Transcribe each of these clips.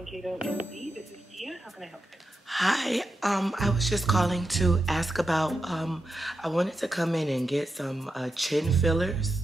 calling Kaado MD. This is Tia. How can I help you? Hi, um, I was just calling to ask about, um, I wanted to come in and get some uh, chin fillers.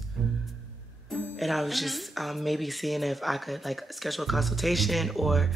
And I was just um, maybe seeing if I could like schedule a consultation or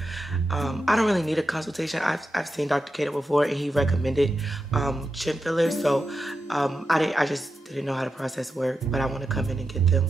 um, I don't really need a consultation. I've, I've seen Dr. Kaado before and he recommended um, chin fillers. So um, I, didn't, I just didn't know how the process worked, but I want to come in and get them.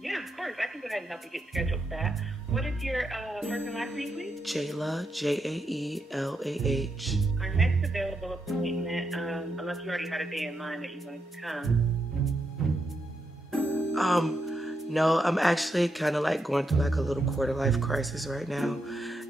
Yeah, of course. I can go ahead and help you get scheduled for that. What is your uh, first and last name, please? Jaelah, J-A-E-L-A-H. Our next available appointment, um, unless you already had a day in mind that you wanted to come. Um, no, I'm actually kind of like going through like a little quarter life crisis right now.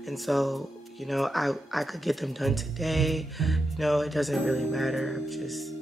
And so, you know, I, I could get them done today. You know, it doesn't really matter. I'm just,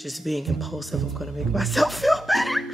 just being impulsive. I'm going to make myself feel better.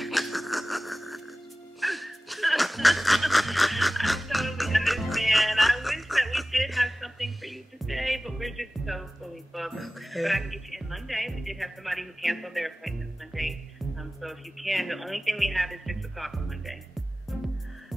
So fully booked. Okay. But I can get you in Monday. We did have somebody who canceled their appointment Monday. Um, so if you can, the only thing we have is 6 o'clock on Monday.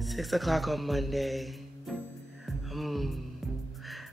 Six o'clock on Monday. Um,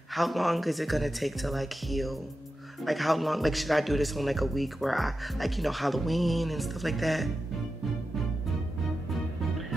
how long is it gonna take to like heal? Like how long? Like should I do this on like a week where I like you know Halloween and stuff like that?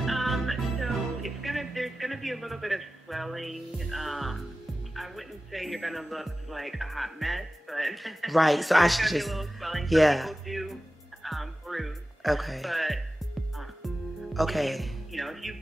Um, so it's gonna there's gonna be a little bit of swelling. Um, I wouldn't say you're gonna look like a hot mess, but Right, so I should just- yeah. Do um, bruise, Okay. but um, Okay. you know if you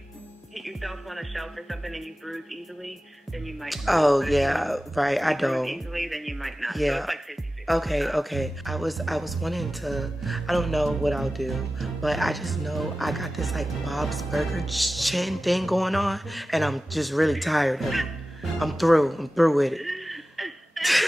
hit yourself on a shelf or something and you bruise easily, then you might. Oh but yeah, right. I don't. Easily, then you might not. Yeah. So it's like 50 Okay, okay. I was I was wanting to I don't know what I'll do, but I just know I got this like Bob's Burger chin thing going on and I'm just really tired of it. I'm through. I'm through with it.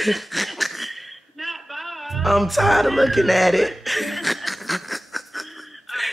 I'm tired of looking at it. All right,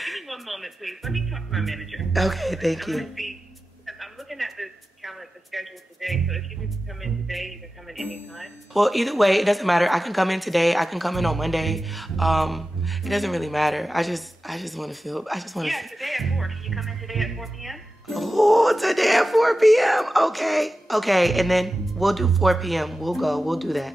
give me one moment, please. Let me talk to my manager. Okay, thank I'm you. see. I'm looking at the calendar, the schedule today. So if you can come in today, you can come in anytime. Well, either way, it doesn't matter. I can come in today. I can come in on Monday. Um, it doesn't really matter. I just I just want to feel. I just want to. Yeah, today at four. Can you come in today at four p.m.? Oh, today at 4 p.m. Okay, okay, and then we'll do 4 p.m. We'll go. We'll do that.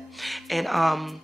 And um,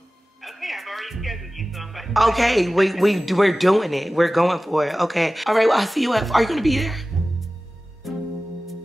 Okay, I've already scheduled you, so okay, we we we're doing it. We're going for it. Okay. All right. Well, I'll see you at. Are you gonna be there?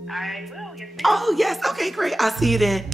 I will. Yes. Oh yes. Okay, great. I'll see you then.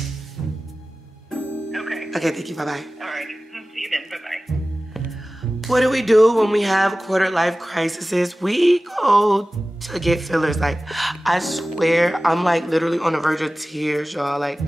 Okay. Okay. Thank you. Bye bye. All right. See you then. Bye bye. What do we do when we have quarter life crises? We go to get fillers. Like, I swear, I'm like literally on the verge of tears, y'all. Like,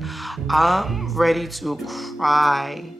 I'm ready to cry.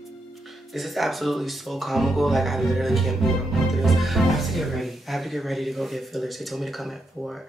This is absolutely so comical. Like, I literally can't believe I'm going through this. I have to get ready. I have to get ready to go get fillers. They told me to come at four.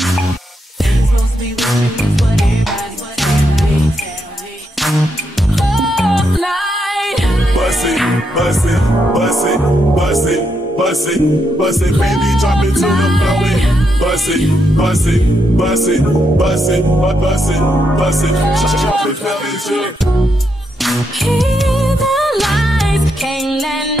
Bust it, bust it, baby, drop it to the floor. and Bust it, bust it, bust it, bust it, bu- bust it, bust it, drop it, feel it, yeah. Hear the lights, can't let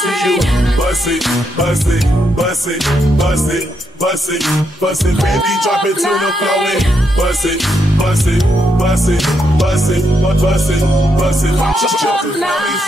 see you. Bust it, bust it, bust it, bust it, bust it, bust it, baby, drop it to the floor and bust it, bust it, bust it, bust it, bust it, bust it, bust it.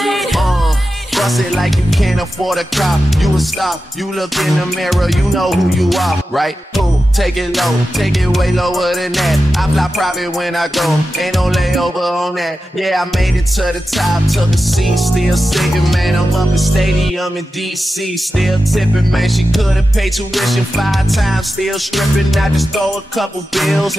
You. Uh, bust it like you can't afford a car. You a star. You look in the mirror, you know who you are, right? Who? Take it low, take it way lower than that. I fly private when I go, ain't no layover on that. Yeah, I made it to the top, took a seat, still sitting, man. I'm up in stadium in DC, still tipping, man. She could've paid tuition five times, still stripping. I just throw a couple bills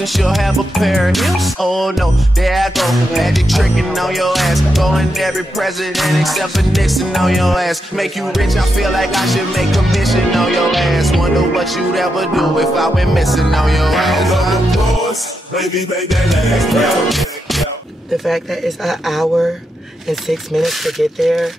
and she'll have a pair of hips. Oh no, there I go, magic tricking on your ass, going every president except for Nixon on your ass. Make you rich, I feel like I should make commission on your ass. Wonder what you'd ever do if I went missing on your ass. Round of applause, baby, make that last count. The fact that it's an hour and six minutes to get there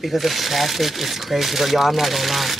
because of traffic is crazy. But y'all, I'm not gonna lie.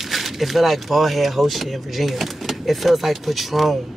It feel like Ballhead hosted in Virginia. It feels like Patron.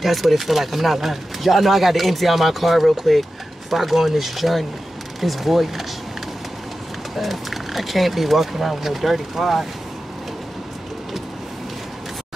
That's what it feel like. I'm not lying. Y'all know I got to empty out my car real quick before I go on this journey, this voyage. Uh, I can't be walking around with no dirty car.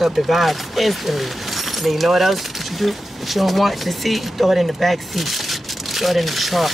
Up the vibes instantly. And then you know what else you do? What you don't want to see? Throw it in the back seat. Throw it in the trunk.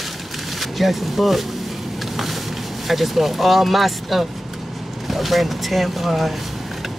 A book. I just want all my stuff. A random tampon,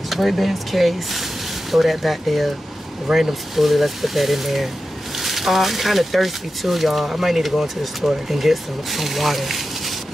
spray Ben's case. Throw that back there. A random spoolie, let's put that in there. Uh, I'm kind of thirsty too, y'all. I might need to go into the store and get some, some water.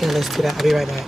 Yeah, let's do that. I'll be right back.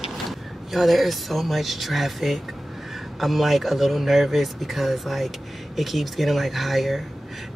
Y'all, there is so much traffic. I'm like a little nervous because like it keeps getting like higher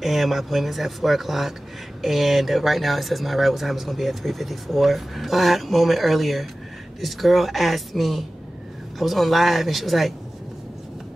and my appointment's at four o'clock and right now it says my arrival time is gonna be at 3.54. So I had a moment earlier. This girl asked me, I was on live and she was like,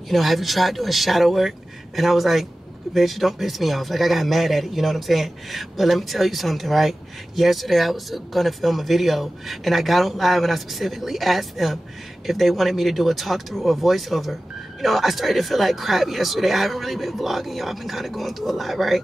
you know, have you tried doing shadow work? And I was like, bitch, don't piss me off. Like I got mad at it, you know what I'm saying? But let me tell you something, right? Yesterday I was gonna film a video and I got on live and I specifically asked them if they wanted me to do a talk through or voiceover. You know, I started to feel like crap yesterday. I haven't really been vlogging, y'all. I've been kind of going through a lot, right?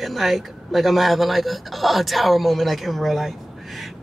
And like, like I'm having like a, a tower moment, like in real life.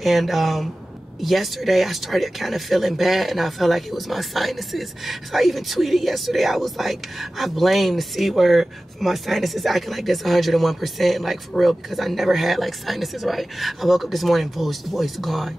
And um, yesterday I started kind of feeling bad and I felt like it was my sinuses. So I even tweeted yesterday, I was like, I blame the C word for my sinuses acting like this 101%, like for real, because I never had like sinuses, right? I woke up this morning, voice, voice gone,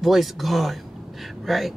voice gone, right?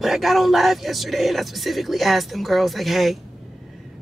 But I got on live yesterday and I specifically asked them girls, like, hey,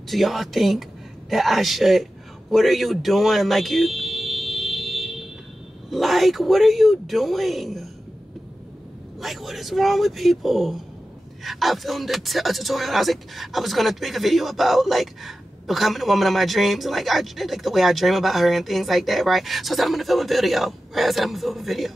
do y'all think that I should, what are you doing? Like you, like, what are you doing? Like, what is wrong with people? I filmed a, tutorial. I was like, I was gonna make a video about like becoming a woman of my dreams and like I like the way I dream about her and things like that, right? So I said I'm gonna film a video, right? I said I'm gonna film a video,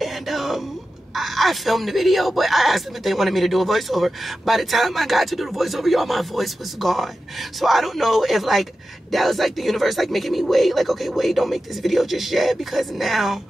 and um, I, I filmed the video, but I asked them if they wanted me to do a voiceover. By the time I got to do the voiceover, y'all, my voice was gone. So I don't know if like that was like the universe like making me wait, like okay, wait, don't make this video just yet because now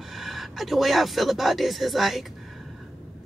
the way I feel about this is like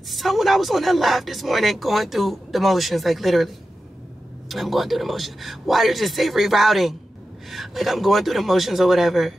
so when I was on that live this morning going through the motions, like literally, I'm going through the motions. Why did just say rerouting? Like I'm going through the motions or whatever.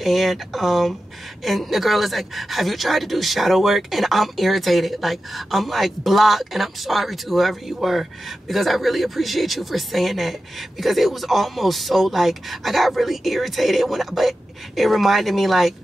And um and the girl is like, have you tried to do shadow work? And I'm irritated. Like I'm like block and I'm sorry to whoever you were because I really appreciate you for saying that. Because it was almost so like I got really irritated when I, but it reminded me like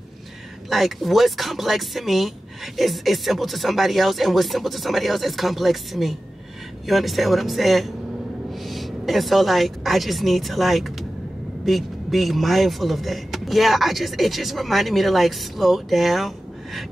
like what's complex to me is, is simple to somebody else and what's simple to somebody else is complex to me. You understand what I'm saying? And so like I just need to like be be mindful of that. Yeah, I just it just reminded me to like slow down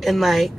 and like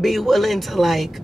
be willing to like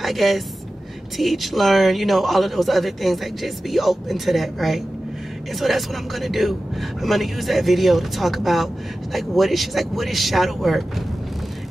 I guess teach, learn, you know, all of those other things, like just be open to that, right? And so that's what I'm gonna do. I'm gonna use that video to talk about like what is she's like, what is shadow work?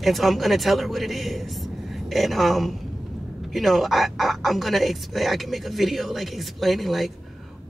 And so I'm gonna tell her what it is. And um, you know, I, I I'm gonna explain I can make a video like explaining like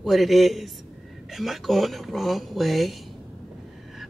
what it is. Am I going the wrong way?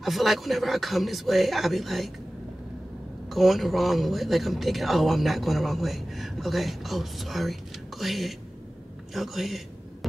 I feel like whenever I come this way, I'll be like going the wrong way. Like I'm thinking, oh, I'm not going the wrong way. Okay. Oh, sorry. Go ahead. Y'all go ahead.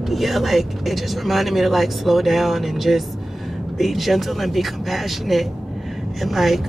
Yeah, like it just reminded me to like slow down and just be gentle and be compassionate and like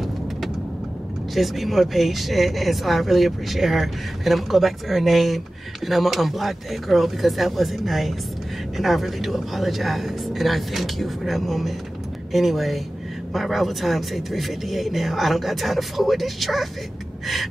just be more patient. And so I really appreciate her. And I'm gonna go back to her name and I'm gonna unblock that girl because that wasn't nice. And I really do apologize. And I thank you for that moment. Anyway, my arrival time say 3.58 now. I don't got time to forward this traffic.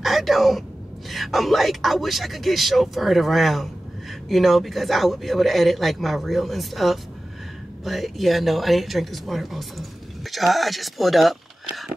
I don't. I'm like, I wish I could get chauffeured around, you know, because I would be able to edit like my reel and stuff. But yeah, no, I need to drink this water also. Y'all, I just pulled up.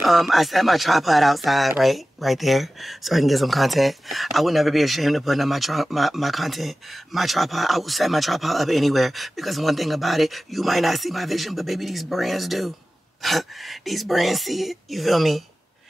Um, I set my tripod outside, right, right there, so I can get some content. I would never be ashamed to put on my, my my content, my tripod. I will set my tripod up anywhere because one thing about it, you might not see my vision, but baby, these brands do. these brands see it. You feel me?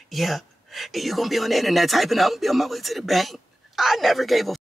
Yeah. If you gonna be on the internet typing, I'm gonna be on my way to the bank. I never gave a.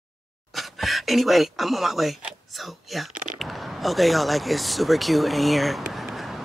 anyway, I'm on my way. So yeah. Okay, y'all. Like it's super cute in here.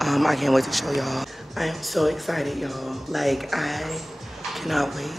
Um, I can't wait to show y'all. I am so excited, y'all. Like I cannot wait.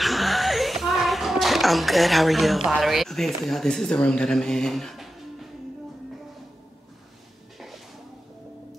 Hi. Hi. I'm good. How are you? Valerie. Okay, so y'all, this is the room that I'm in.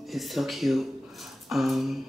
It's so cute. Um,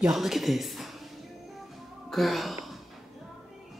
y'all, look at this. Girl,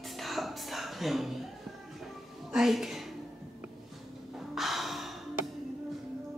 stop, stop playing with me. Like,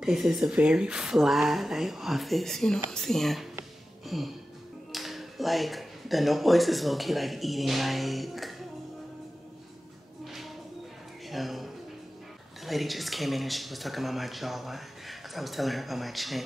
this is a very fly like office. You know what I'm saying? Hmm. Like the noise is low key like eating like, you know. The lady just came in and she was talking about my jawline because I was telling her about my chin.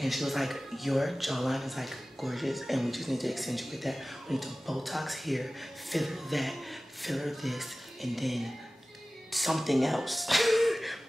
And she was like, Your jawline is like gorgeous and we just need to accentuate that. We need to Botox here, filler that, filler this, and then something else.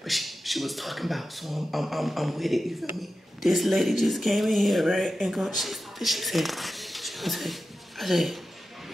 but she, she was talking about, so I'm, I'm, I'm, I'm with it, you feel me? This lady just came in here, right? And go, she, she said, she was like, I said,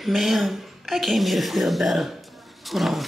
ma'am, I came here to feel better. Hold on.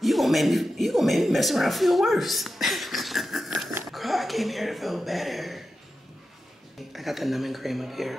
You gonna make me, you gonna make me mess around feel worse. Girl, I came here to feel better. I got the numbing cream up here.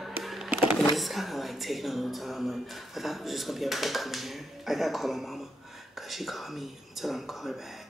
And this is kind of like taking a little time. Like, I thought it was just gonna be able to come in here. I gotta call my mama, cause she called me. I'm gonna tell her gonna call her back.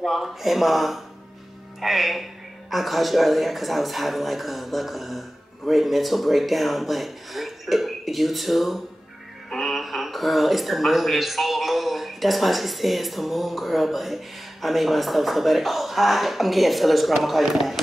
Hello. Hey, mom. Hey. I called you earlier because I was having like a like a break, mental breakdown, but it, you too, Mm-hmm. girl. It's the moon. It's full moon. That's why she said it's the moon, girl. But I made myself feel better. Oh, hi. I'm getting fillers, girl. I'm gonna call you back.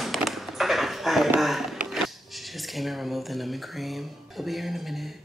All right, bye. She just came and removed the numbing cream. He'll be here in a minute.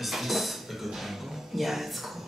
Is this a good angle? Yeah, it's cool.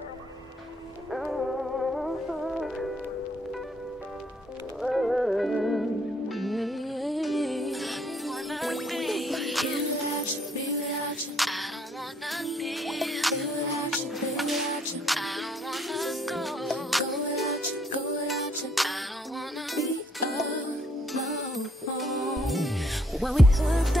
When we hooked up,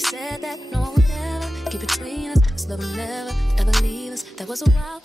We said that no one would ever keep between us. This love will never, ever leave us. That was a while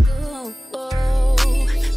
ago.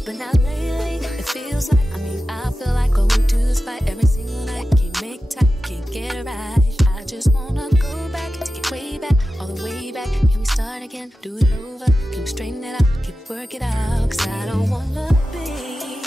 But now lately, it feels like, I mean, I feel like going to this fight every single night. Can't make time, can't get it right. I just wanna go back, take it way back, all the way back. Can we start again, do it over? Can we straighten it out, keep work it out? Cause I don't wanna be.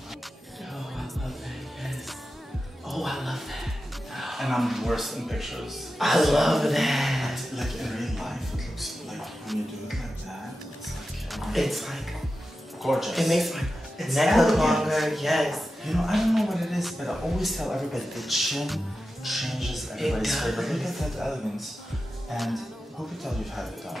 Everybody changes everybody's flavor. Look at that elegance. And who could tell you've had it done?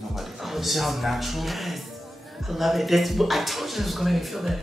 Nobody. See how natural? Yes. I love it. This I told you this was gonna make me feel better.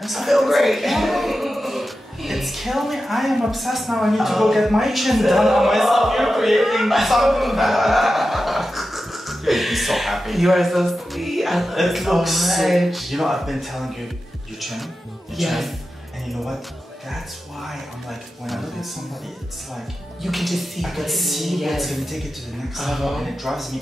I feel great. It's killing me. I am obsessed now. I need to go oh. get my chin done on myself. You're creating something bad. You're making me so happy. You are so sweet. I love it, It so. much. You know, I've been telling you, your chin, your Yes. chin. And you know what? That's why I'm like, when I look at somebody, it's like, You can just see I can see is. what's gonna take it to the next level, Uh-huh. and it drives me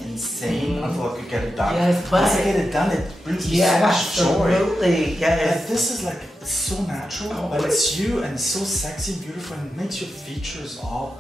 insane until I could get it done. Yes, Once I but- get it done, it brings me Yeah, so much joy. absolutely. Like Yes. this is like so natural, Oh, but it's you and it's so sexy and beautiful and it makes your features all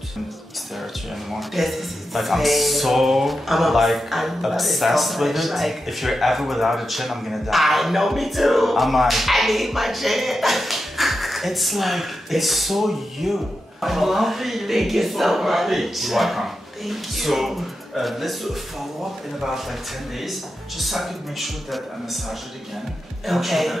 pop out. And stare at you anymore. This is Like I'm so I'm like I love it so obsessed with it. like- if you're ever without a chin, I'm gonna die. I know me too. I'm like, I need my chin. it's like it's so you. I love it. Thank you so much. You're welcome. Thank you. So uh, let's do a follow up in about like 10 days, just so I could make sure that I massage it again. Okay. Sure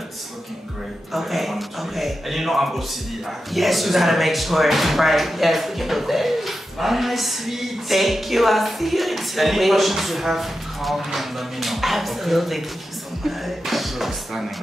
it's looking great. the way I Okay, want it to be. okay. And you know I'm OCD. I have to yes, you gotta make sure right. Yes, we can do that. Bye, my sweet. Thank you. I'll see you in two Any weeks. questions you have, call me and let me know. Absolutely. Thank you so much. Okay? You stunning.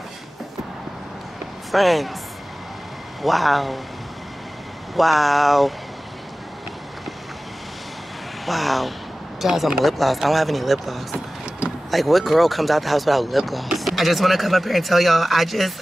Friends. Wow. Wow. Wow. Draw some lip gloss. I don't have any lip gloss. Like what girl comes out the house without lip gloss? I just wanna come up here and tell y'all, I just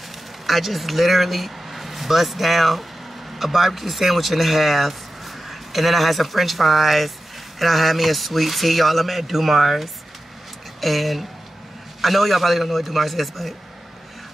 I just literally bust down a barbecue sandwich and a half. And then I had some french fries. And I had me a sweet tea. Y'all, I'm at Doumar's. And I know y'all probably don't know what Doumar's is, but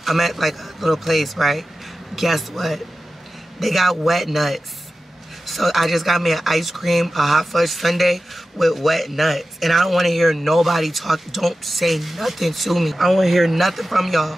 I'm at like a little place, right? Guess what? They got wet nuts. So I just got me an ice cream, a hot fudge sundae with wet nuts. And I don't want to hear nobody talk. Don't say nothing to me. I don't want to hear nothing from y'all.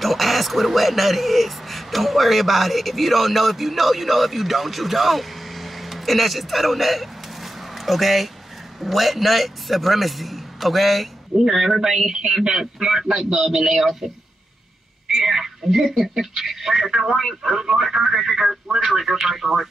Don't ask what a wet nut is. Don't worry about it. If you don't know, if you know, you know. If you don't, you don't. And that's just that on that. Okay? Wet nut supremacy. Okay? you know, everybody have that smart light bulb in their office. Yeah. the one, the one Sunday because literally just like the voice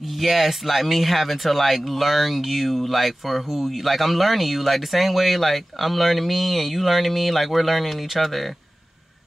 Yes, like me having to like learn you like for who you like I'm learning you like the same way like I'm learning me and you learning me like we're learning each other.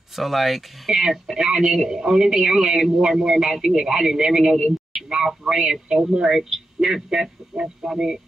So like Yes, I didn't. Only thing I'm learning more and more about you is I didn't ever know this mouth ran so much. That's that's that's about it.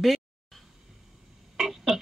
big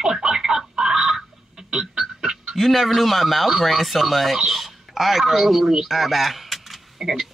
You never knew my mouth ran so much. All right, girl. All right, bye.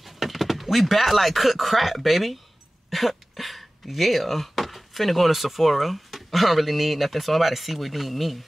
We back like cooked crap, baby. yeah. Finna go to Sephora. I don't really need nothing, so I'm about to see what need me.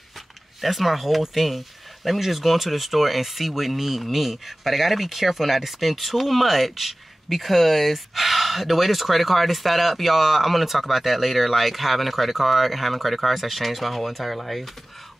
That's my whole thing. Let me just go into the store and see what need me. But I gotta be careful not to spend too much because the way this credit card is set up, y'all, I'm gonna talk about that later. Like having a credit card and having credit cards has changed my whole entire life.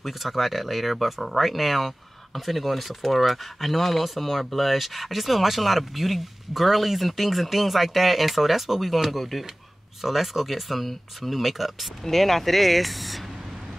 We could talk about that later. But for right now, I'm finna go into Sephora. I know I want some more blush. I just been watching a lot of beauty girlies and things and things like that. And so that's what we're gonna go do. So let's go get some some new makeups. And then after this,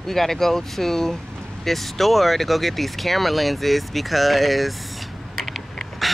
we gotta go to this store to go get these camera lenses because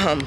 um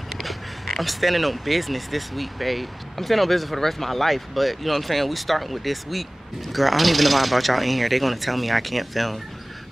I'm standing on business this week, babe. I'm standing on business for the rest of my life, but you know what I'm saying? We starting with this week. Girl, I don't even know why I brought y'all in here. They're gonna tell me I can't film.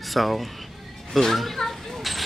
So, boo.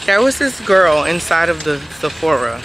There was this girl inside of the Sephora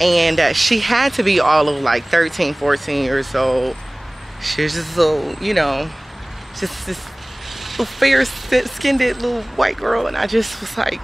and uh, she had to be all of like 13, 14 years old. She was just so, you know, just this little fair skinned little white girl and I just was like,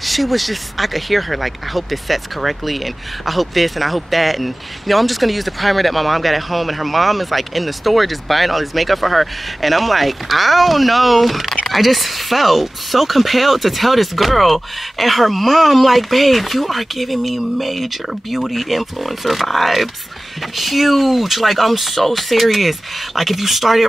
she was just, I could hear her like, I hope this sets correctly and I hope this and I hope that. And, you know, I'm just gonna use the primer that my mom got at home and her mom is like in the store just buying all this makeup for her. And I'm like, I don't know. I just felt so compelled to tell this girl and her mom like, babe, you are giving me major beauty influencer vibes. Huge, like I'm so serious. Like if you started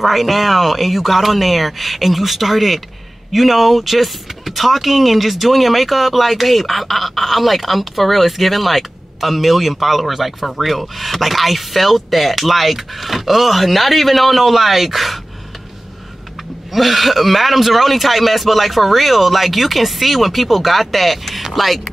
right now and you got on there and you started you know, just talking and just doing your makeup, like, babe, I, I, I'm like, I'm for real. It's giving like a million followers, like for real. Like I felt that, like, ugh, not even on no like, Madame Zeroni type mess, but like for real, like you can see when people got that, like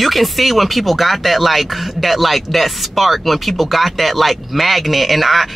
you can see when people got that like that like that spark when people got that like magnet. And i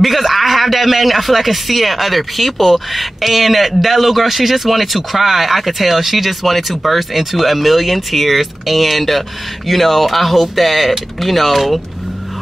because i have that magnet i feel like i can see it in other people. And that little girl she just wanted to cry. I could tell she just wanted to burst into a million tears. And uh, you know i hope that you know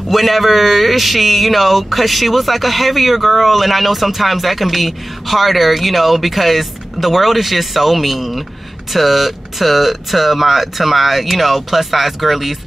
whenever she you know because she was like a heavier girl. And i know sometimes that can be harder you know because the world is just so mean to to to my to my you know plus size girlies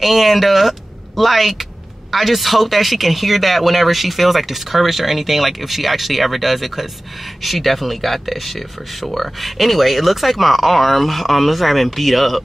and uh like I just hope that she can hear that whenever she feels like discouraged or anything, like if she actually ever does it, because she definitely got that shit for sure. Anyway, it looks like my arm, um, looks like I've been beat up,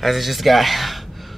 as it just got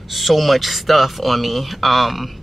so much stuff on me. Um,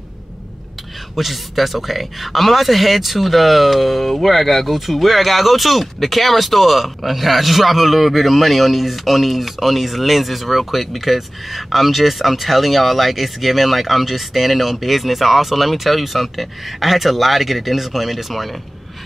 which is that's okay. I'm about to head to the where i gotta go to? Where i gotta go to? The camera store. I gotta drop a little bit of money on these on these on these lenses real quick because i'm just i'm telling y'all like it's given like i'm just standing on business. And also let me tell you something. I had to lie to get a dentist appointment this morning.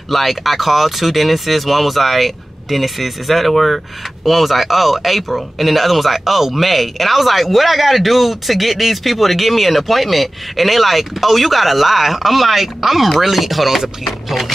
Like i called two dentists. One was like Dennis's, is that the word? One was like, oh, April. And then the other one was like, oh, May. And I was like, what I gotta do to get these people to give me an appointment? And they like, oh, you gotta lie. I'm like, I'm really, hold on, hold on.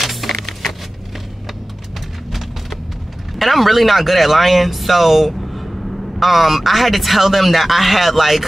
And I'm really not good at lying. So um, I had to tell them that I had like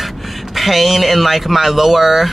pain in like my lower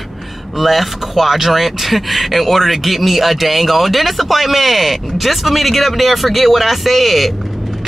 left quadrant in order to get me a dang on dentist appointment. Just for me to get up there and forget what I said.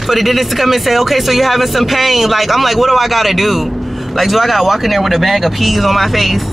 For the dentist to come and say, okay, so you're having some pain. Like, I'm like, what do I gotta do? Like, do I gotta walk in there with a bag of peas on my face?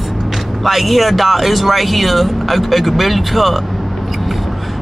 Like, yeah, doc, it's right here. I, I could barely talk.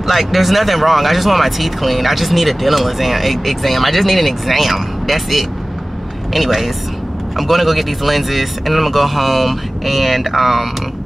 Like, there's nothing wrong. I just want my teeth cleaned. I just need a dental exam. exam. I just need an exam. That's it. Anyways, I'm gonna go get these lenses and I'm gonna go home and um,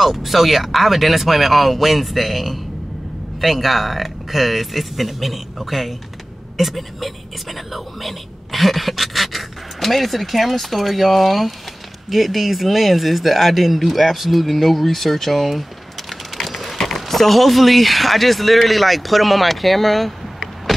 oh so yeah i have a dentist appointment on wednesday. Thank god because it's been a minute okay? It's been a minute it's been a little minute. I made it to the camera store y'all. Get these lenses that i didn't do absolutely no research on. So hopefully i just literally like put them on my camera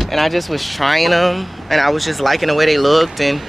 and i just was trying them and i was just liking the way they looked and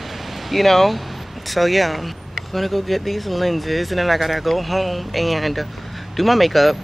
you know so yeah gonna go get these lenses and then I gotta go home and do my makeup,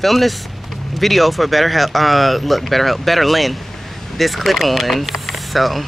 film this video for better help, uh, look, better help, better lens, this clip on. So,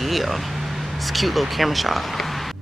yeah, it's cute little camera shot.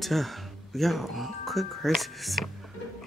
Duh, y'all.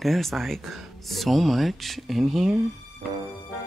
There's like so much in here.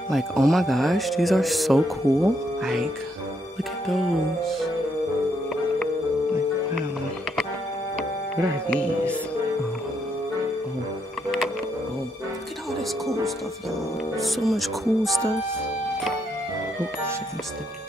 Like, oh my gosh, these are so cool. Like, look at those. What are these? Oh, oh, oh. Look at all this cool stuff, y'all. So much cool stuff. Oh, shit, I'm slipping.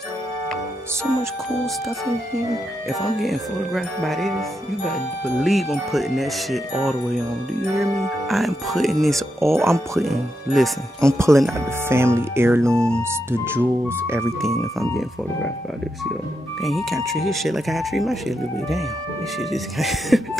So much cool stuff in here. If I'm getting photographed by this, you better believe I'm putting that shit all the way on. Do you hear me? I am putting this all, I'm putting, listen, I'm pulling out the family heirlooms, the jewels, everything if I'm getting photographed by this, yo. Dang, he can't treat his shit like I treat my shit a little bit. Damn, this shit just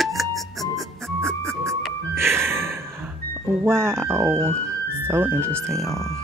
Wow. So interesting, y'all.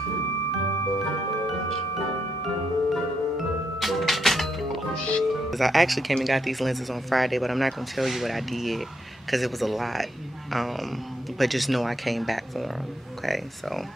I actually came and got these lenses on Friday, but I'm not gonna tell you what I did because it was a lot. Um, but just know I came back for them. Okay, so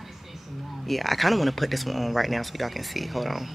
yeah, I kind of want to put this one on right now so y'all can see. Hold on.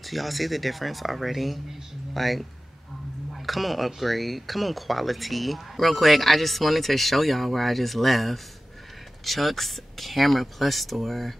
So y'all see the difference already? Like come on upgrade. Come on quality. Real quick i just wanted to show y'all where i just left chuck's camera plus store.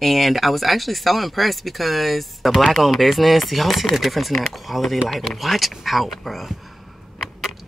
And i was actually so impressed because the black owned business y'all see the difference in that quality? Like watch out bro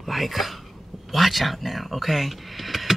like watch out now okay?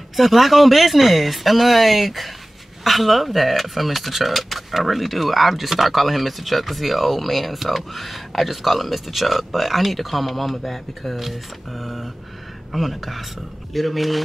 It's a black owned business. And like I love that for Mr. Chuck. I really do. I just start calling him Mr. Chuck because he's an old man. So I just call him Mr. Chuck. But I need to call my mama back because uh, I want to gossip. Little mini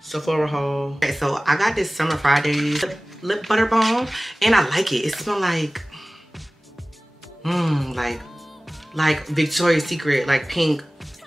Sephora haul. Okay, so I got this Summer Fridays lip butter balm and I like it. It smells like, mmm, like, like Victoria's Secret, like pink.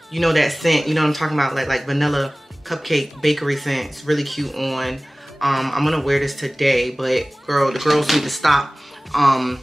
You know that scent, you know what I'm talking about? Like, like vanilla cupcake bakery scent. It's really cute on Um, I'm gonna wear this today, but girl, the girls need to stop um,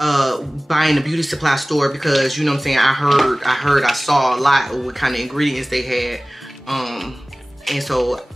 uh, buying the beauty supply store because you know what I'm saying. I heard, I heard, I saw a lot of what kind of ingredients they had, um, and so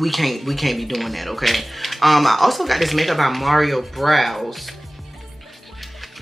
we can't, we can't be doing that. Okay. Um, I also got this makeup by Mario Brows,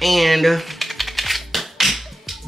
and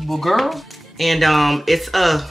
well, girl, and um, it's a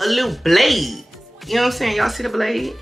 a little blade. You know what I'm saying? Y'all see the blade?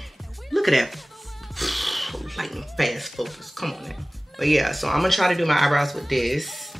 Look at that. Lightning fast focus. Come on now. But yeah, so I'm gonna try to do my eyebrows with this.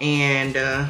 And uh,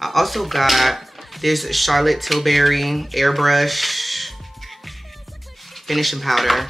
I also got this Charlotte Tilbury airbrush finishing powder.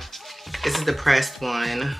This is the pressed one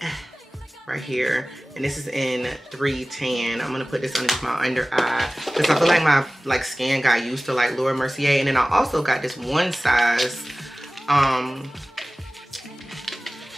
right here. And this is in 310. I'm gonna put this underneath my under eye because I feel like my like skin got used to like Laura Mercier. And then I also got this one size um,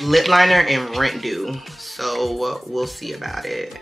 lip liner and Rent Do. So we'll see about it.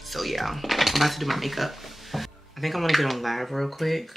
So yeah, I'm about to do my makeup. I think I'm gonna get on live real quick.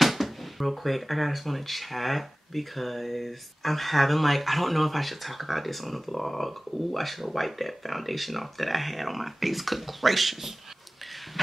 Real quick, I just wanna chat because I'm having like, I don't know if I should talk about this on the vlog. Ooh, I should have wiped that foundation off that I had on my face. Good gracious.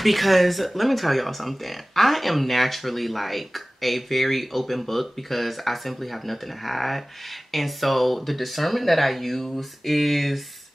Because let me tell y'all something. I am naturally like a very open book because I simply have nothing to hide. And so the discernment that I use is,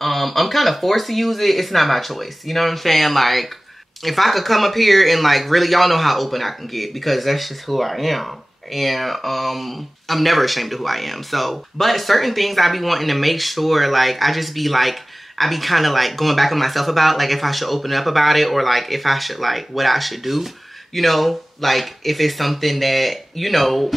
um, I'm kind of forced to use it. It's not my choice. You know what I'm saying? Like, if I could come up here and like really, y'all know how open I can get because that's just who I am and um i'm never ashamed of who i am so but certain things i be wanting to make sure like i just be like i be kind of like going back on myself about like if i should open up about it or like if i should like what i should do you know? Like if it's something that you know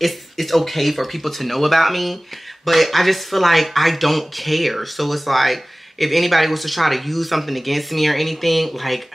it's it's okay for people to know about me but i just feel like i don't care. So it's like if anybody was to try to use something against me or anything like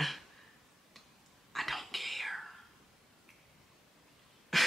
i don't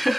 care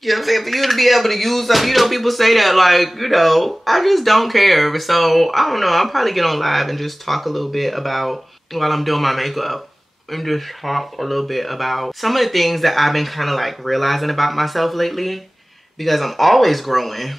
You know what I'm saying? For you to be able to use them, you know, people say that like, you know, I just don't care. So I don't know. I'll probably get on live and just talk a little bit about while I'm doing my makeup and just talk a little bit about some of the things that I've been kind of like realizing about myself lately because I'm always growing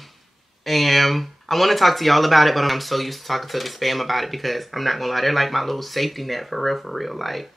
and I want to talk to y'all about it, but I'm so used to talking to the spam about it because I'm not gonna lie, they're like my little safety net for real, for real. Like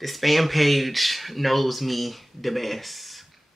the spam page knows me the best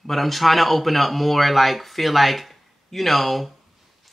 but I'm trying to open up more, like feel like, you know,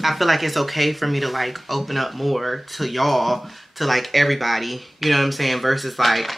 I feel like it's okay for me to like open up more to y'all, to like everybody, you know what I'm saying? Versus like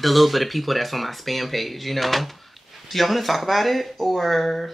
the little bit of people that's on my spam page, you know? Do y'all want to talk about it or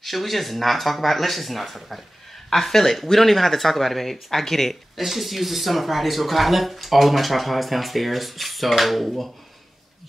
should we just not talk about it? Let's just not talk about it. I feel it. We don't even have to talk about it, babes. I get it. Let's just use the summer Fridays real quick. I left all of my tripods downstairs, so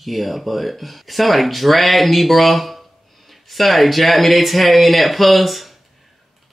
yeah, but somebody dragged me, bro. Somebody dragged me. They tagged me in that puss.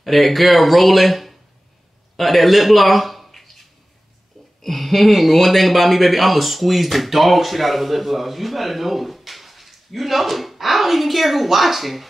That girl rolling. Like that lip gloss. One thing about me, baby, I'm gonna squeeze the dog shit out of a lip gloss. You better know it. You know it. I don't even care who watching.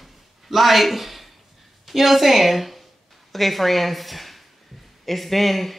Like, you know what I'm saying? Okay, friends. It's been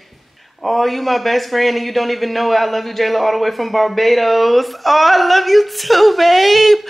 Oh, you my best friend and you don't even know it. I love you, Jaelah, all the way from Barbados. Oh, I love you too, babe.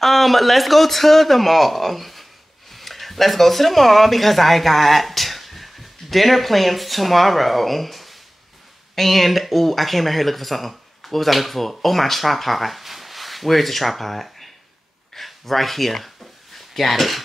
Um, let's go to the mall. Let's go to the mall because I got dinner plans tomorrow. And, oh, I came out here looking for something. What was I looking for? Oh, my tripod. Where is the tripod? Right here. Got it.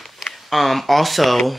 Um, also,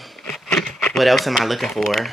what else am I looking for?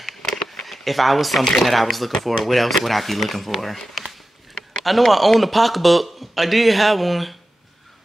If I was something that I was looking for, what else would I be looking for? I know I own a pocketbook. I did have one.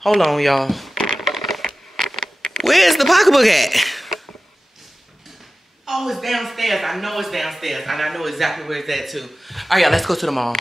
Hold on, y'all. Where's the pocketbook at? Oh, it's downstairs. I know it's downstairs. And I know exactly where it's at, too. All right, y'all, let's go to the mall.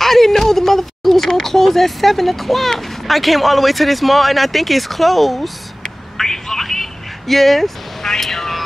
I didn't know the motherfucker was going to close at 7 o'clock. I came all the way to this mall, and I think it's closed. Are you vlogging? Yes. Hi, y'all.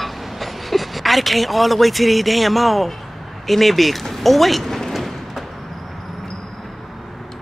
I came all the way to the damn mall. And they big. Oh, wait.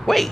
Wait.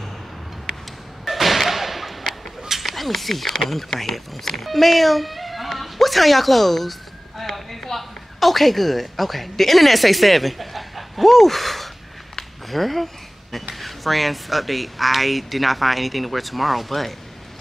Let me see. Hold on, let me put my headphones in. Ma'am, what time y'all close? Okay, good. Okay. The internet say seven. Woo. Girl. Friends, update. I did not find anything to wear tomorrow, but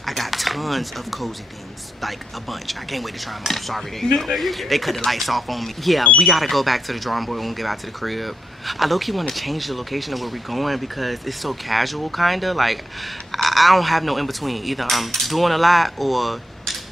I got tons of cozy things, like a bunch. I can't wait to try them I'm Sorry, they, they cut the lights off on me. Yeah, we gotta go back to the drawing board when we get back to the crib. I low-key want to change the location of where we're going because it's so casual, kinda. Like, I don't have no in-between. Either I'm doing a lot or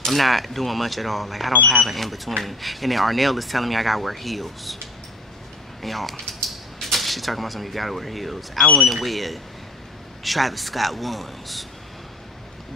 I'm not doing much at all. Like, I don't have an in-between. And then Arnell is telling me I gotta wear heels. Y'all, she talking about something you gotta wear heels. I wanna wear Travis Scott ones.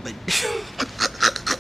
But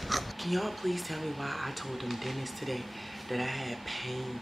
can y'all please tell me why I told them dentist today that I had pain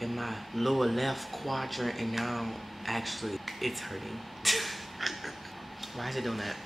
in my lower left quadrant and now actually it's hurting. why is it doing that?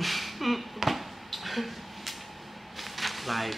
like,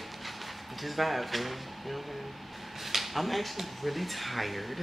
just vibe, man. You know what I'm? I'm actually really tired.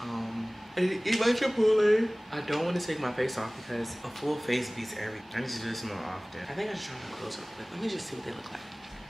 Um, I to eat my Chipotle. I don't want to take my face off because a full face beats everything. I need to do this more often. I think I should try my clothes real quick. Let me just see what they look like.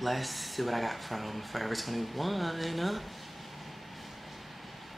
Let's see what I got from Forever 21.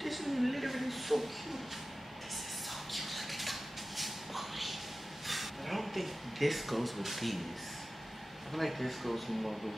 This is literally so cute. This is so cute. Look at booty. But I don't think this goes with these. I feel like this goes more with.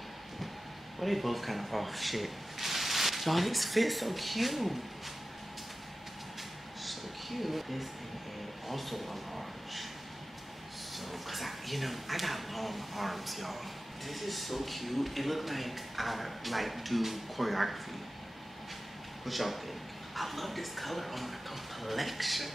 Well, they both kind of off shit. Y'all, these fit so cute. So cute. This and also a large. So, cause I, you know, I got long arms, y'all. This is so cute. It looked like I like do choreography. What y'all think? I love this color on my complexion.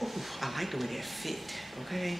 Oh, I like the way that fit, okay?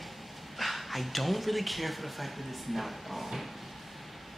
I don't really care for the fact that it's not on.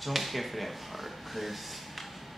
Don't care for that part, because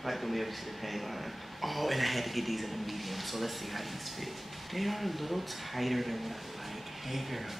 I like the way the hang on. Oh, and I had to get these in a medium, so let's see how these fit. They are a little tighter than what I like. Hey, girl.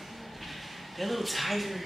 They're a little tighter,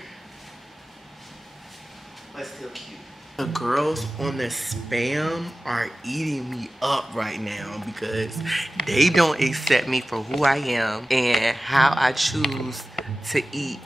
but still cute. The girls on the spam are eating me up right now because they don't accept me for who I am and how I choose to eat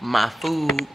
my food,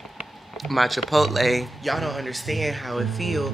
my Chipotle. Y'all don't understand how it feel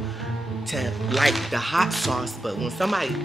to like the hot sauce, but when somebody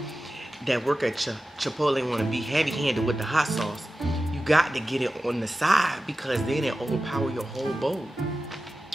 that work at Ch Chipotle want to be heavy-handed with the hot sauce, you got to get it on the side because then it overpower your whole bowl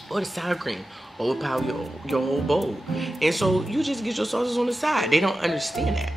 or the sour cream overpower your, your whole bowl. And so you just get your sauces on the side. They don't understand that.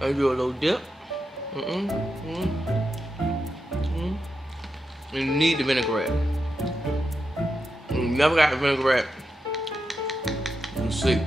I do a little dip. Mm-mm. Mm-mm. Mm. And you need the vinaigrette. You never got the vinaigrette. You see.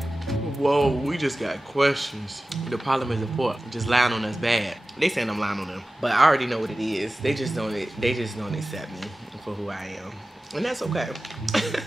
Whoa, we just got questions. The problem is the pork just lying on us bad. They saying I'm lying on them, but I already know what it is. They just don't. They just don't accept me for who I am and that's okay.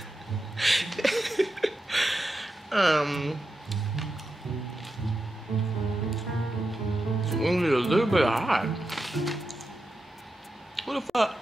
um, only a little bit hot. What the fuck?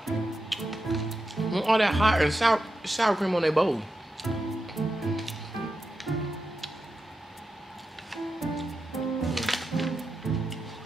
Want all that hot and sour, sour cream on their bowl?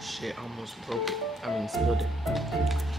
Shit, almost broke it. I mean, spilled it.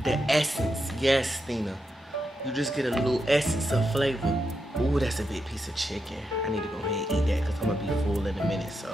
The essence, yes, Thina. You just get a little essence of flavor. Ooh, that's a big piece of chicken. I need to go ahead and eat that because I'm going to be full in a minute, so.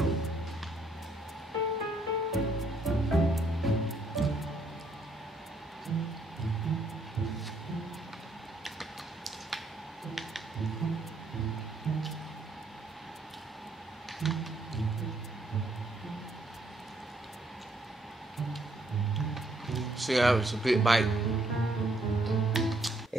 See, that was a big bite.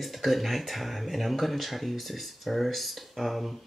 It's the good night time, and I'm gonna try to use this first um,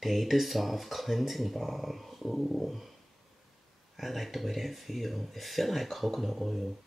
Day Dissolve Cleansing Balm. Ooh, I like the way that feel. It feel like coconut oil.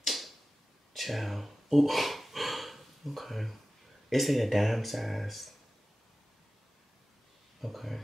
Chow. Ooh, okay. It's in a dime size. Okay.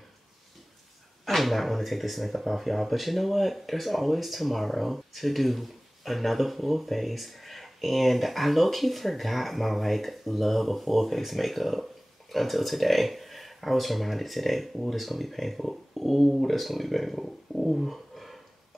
I do not want to take this makeup off, y'all, but you know what? There's always tomorrow to do another full face and I low key forgot my like love of full face makeup until today. I was reminded today, ooh, that's gonna be painful. Ooh, that's gonna be painful. Ooh.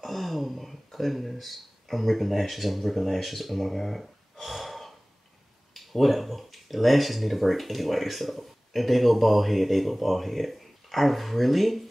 Oh my goodness. I'm ripping lashes, I'm ripping lashes. Oh my god. Whatever. The lashes need a break anyway, so if they go bald head, they go bald head. I really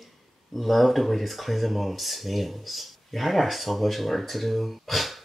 love the way this cleansing balm smells. I got so much work to do.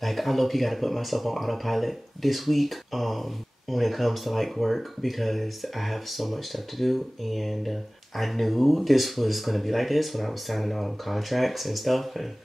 Like I low key gotta put myself on autopilot this week. Um when it comes to like work because I have so much stuff to do and uh, I knew this was gonna be like this when I was signing all the contracts and stuff and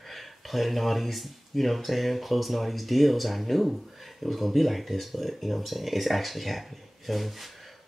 planning all these, you know what I'm saying, closing all these deals. I knew it was gonna be like this, but you know what I'm saying, it's actually happening. You feel me?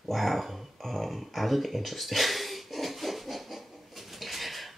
Wow. Um, I look interesting.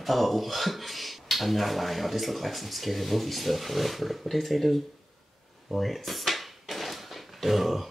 oh, I'm not lying, y'all. This look like some scary movie stuff for real, for real. What did they do? Rinse. Duh.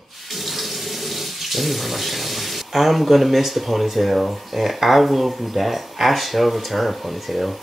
Let me run my shower. I'm gonna miss the ponytail and I will be back. I shall return ponytail.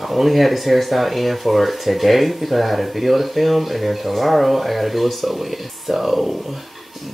I only had this hairstyle in for today because I had a video to film and then tomorrow I gotta do a sew in. So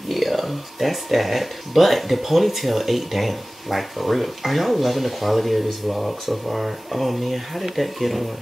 yeah, that's that. But the ponytail ate down, like for real. Are y'all loving the quality of this vlog so far? Oh man, how did that get on?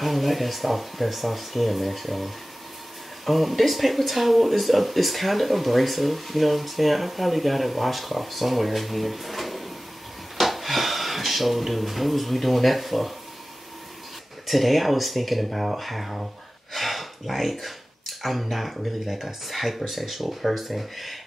I don't like that soft, that soft skin y'all. Um, this paper towel is a, is kind of abrasive, you know what I'm saying? I probably got a washcloth somewhere in here. I sure do. What was we doing that for? Today I was thinking about how, like, I'm not really like a hypersexual person.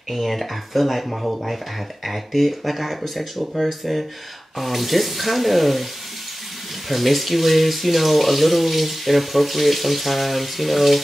And I feel like my whole life I have acted like a hypersexual person. Um, just kind of promiscuous, you know, a little inappropriate sometimes, you know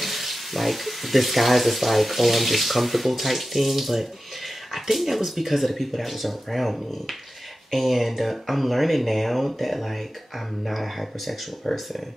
like disguise as like, oh, I'm just comfortable type thing. But I think that was because of the people that was around me. And uh, I'm learning now that like I'm not a hypersexual person.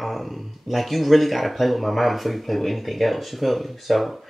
Um, like you really gotta play with my mind before you play with anything else. You feel me? So,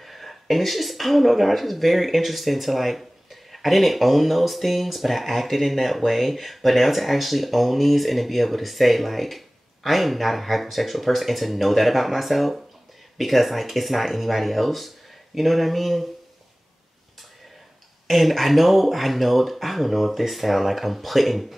and it's just I don't know, guys. It's very interesting to like. I didn't own those things, but I acted in that way. But now to actually own these and to be able to say like, I am not a hypersexual person, and to know that about myself because like it's not anybody else. You know what I mean? And I know, I know, I don't know if this sound like I'm putting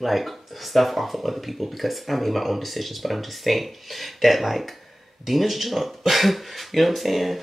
like stuff off on other people because I made my own decisions, but I'm just saying that like demons jump. you know what I'm saying?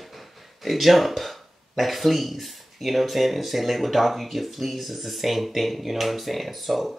They jump like fleas. You know what I'm saying? And say with dog you get fleas is the same thing. You know what I'm saying? So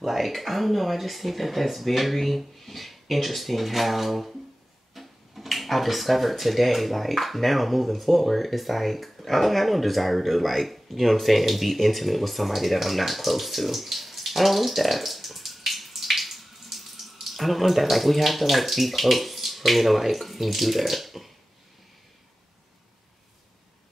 like I don't know. I just think that that's very interesting how I discovered today, like now moving forward, it's like I don't have no desire to like, you know what I'm saying, be intimate with somebody that I'm not close to. I don't want that. I don't want that. Like we have to like be close for me to like do that.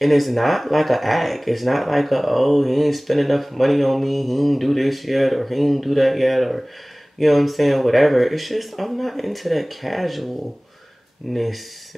And it's not like an act. It's not like a oh he ain't spend enough money on me. He ain't do this yet or he ain't do that yet or you know what I'm saying. Whatever. It's just I'm not into that casualness.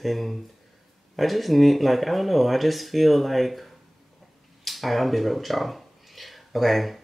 and I just need like I don't know, I just feel like I I'm be real with y'all. Okay.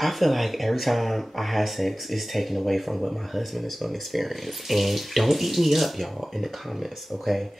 I feel like every time I have sex, it's taken away from what my husband is going to experience. And don't eat me up, y'all, in the comments, okay?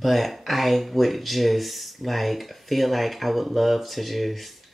But I would just like feel like I would love to just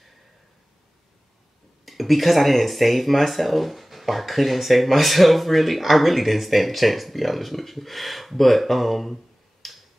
because I didn't save myself I couldn't save myself really. I really didn't stand a chance to be honest with you. But um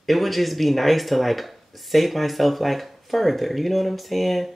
it would just be nice to like save myself like further. You know what I'm saying?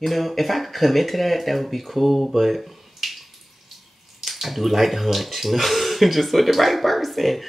You know, if I could commit to that, that would be cool, but I do like the hunch, you know, just with the right person.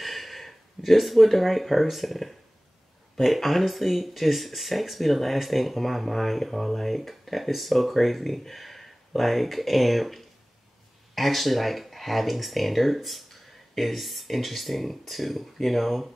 Just with the right person. But honestly, just sex be the last thing on my mind, y'all. Like, that is so crazy. Like, and actually like having standards is interesting too, you know?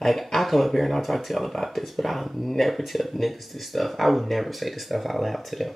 Like I come up here and I'll talk to y'all about this, but I'll never tell niggas this stuff. I would never say this stuff out loud to them.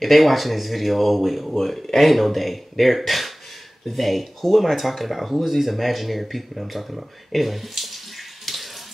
If they watching this video, oh well, well ain't no they. They're they. Who am I talking about? Who is these imaginary people that I'm talking about? Anyway.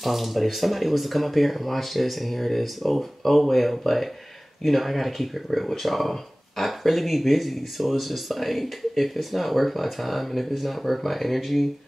Um, but if somebody was to come up here and watch this and hear this, oh oh well, but you know, I gotta keep it real with y'all. I really be busy. So it's just like, if it's not worth my time and if it's not worth my energy,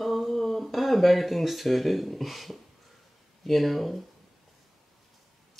um, I have better things to do. you know?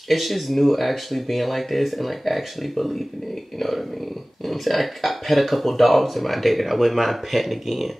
It's just new actually being like this and like actually believing it. You know what I mean? You know what I'm saying? I, I pet a couple dogs in my day that I wouldn't mind petting again.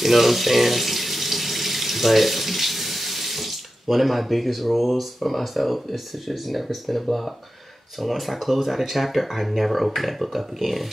You know what I'm saying? But one of my biggest rules for myself is to just never spin a block. So once I close out a chapter, I never open that book up again.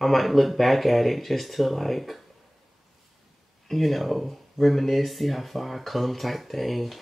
I might look back at it just to like, you know, reminisce, see how far I come type thing.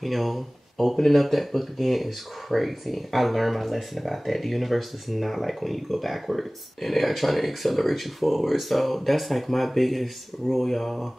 You know, opening up that book again is crazy. I learned my lesson about that. The universe is not like when you go backwards and they are trying to accelerate you forward. So that's like my biggest rule, y'all.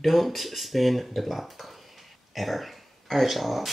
Don't spin the block ever. All right, y'all.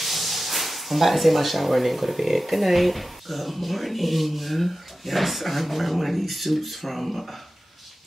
I'm about to take my shower and then go to bed. Good night. Good morning. Yes, I'm wearing one of these suits from uh,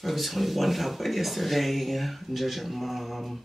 Forever 21 that I bought yesterday. Judge mom.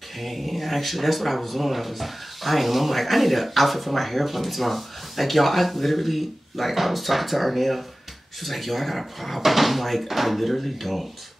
Okay, actually, that's what I was doing. I was eyeing I'm like, I need an outfit for my hair appointment tomorrow. Like, y'all, I literally, like, I was talking to Arnell. She was like, yo, I got a problem. I'm like, I literally don't.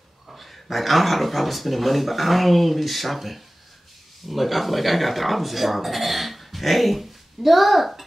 Like, I don't have no problem spending money, but I don't be shopping. I'm like, I feel like I got the opposite problem. Hey. Look.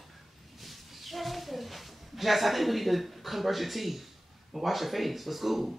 Jess, I think we need to come brush your teeth and wash your face for school.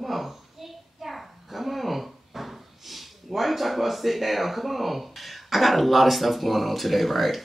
Come on. Come on. Why are you talking about sit down? Come on. I got a lot of stuff going on today, right?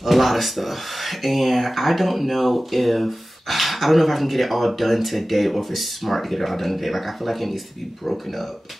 A lot of stuff. And I don't know if, I don't know if I can get it all done today or if it's smart to get it all done today. Like, I feel like it needs to be broken up.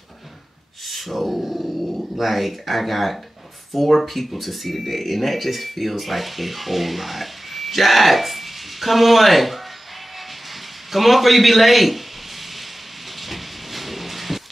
So, like, I got four people to see today, and that just feels like a whole lot. Jax, come on. Come on before you be late.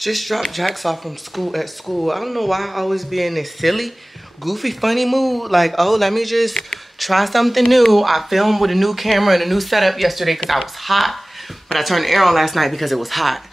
Just dropped Jax off from school at school. I don't know why I always be in this silly, goofy, funny mood. Like, oh, let me just try something new. I filmed with a new camera and a new setup yesterday because I was hot. But I turned the air on last night because it was hot.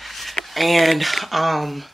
And, um,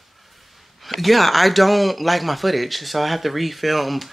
yeah, I don't like my footage, so I have to refilm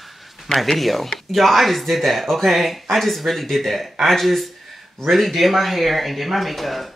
my video. Y'all, I just did that, okay? I just really did that. I just really did my hair and did my makeup.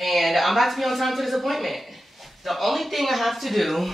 And I'm about to be on time to this appointment. The only thing I have to do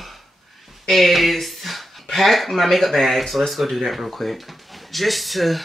is pack my makeup bag. So let's go do that real quick. Just to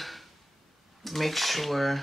make sure.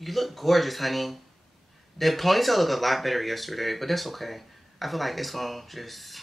You look gorgeous, honey. The ponytail looked a lot better yesterday, but that's okay. I feel like it's gonna just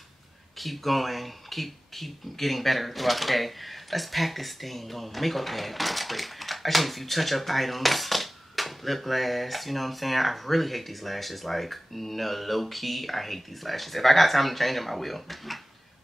keep going, keep keep getting better throughout the day. Let's pack this thing on makeup bag real quick. I just need a few touch-up items, lip gloss, you know what I'm saying? I really hate these lashes, like no low key, I hate these lashes. If I got time to change them, I will.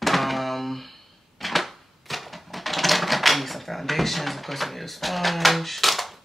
Um I need some foundations, of course I need a sponge,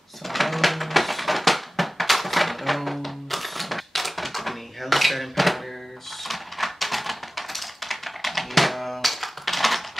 some of those, some of those.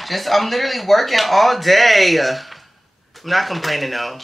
Just, I'm literally working all day. I'm not complaining though.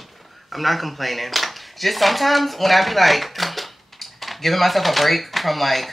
I'm not complaining. Just sometimes when I be like giving myself a break from like,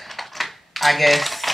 I guess,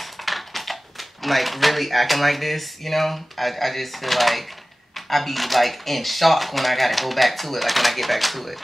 like really acting like this, you know, I, I just feel like I be like in shock when I gotta go back to it, like when I get back to it.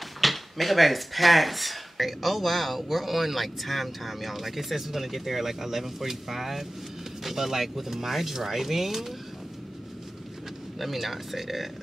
Makeup bag is packed. Oh wow, we're on like time time, y'all. Like it says we're gonna get there at like 11:45, but like with my driving, let me not say that.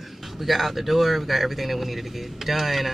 We got out the door. We got everything that we needed to get done.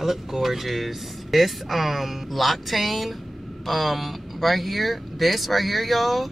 I look gorgeous. This um L'Occitane um right here, this right here, y'all.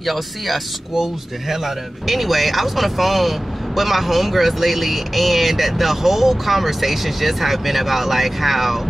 Y'all see I squoze the hell out of it. Anyway, I was on the phone with my homegirls lately and the whole conversations just have been about like how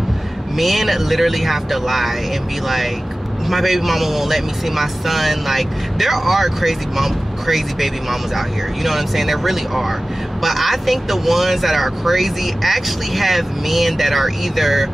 men literally have to lie and be like, my baby mama won't let me see my son. Like, there are crazy mom, crazy baby mamas out here. You know what I'm saying? There really are. But I think the ones that are crazy actually have men that are either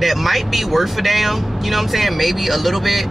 that might be worth a damn. You know what I'm saying? Maybe a little bit,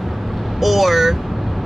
or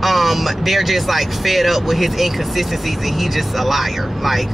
um, they're just like fed up with his inconsistencies and he just a liar. Like,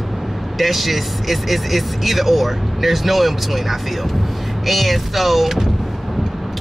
that's just it's it's, it's either or. There's no in between. I feel, and so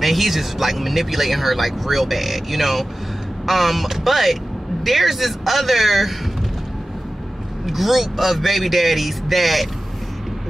and he's just like manipulating her like real bad, you know. Um, but there's this other group of baby daddies that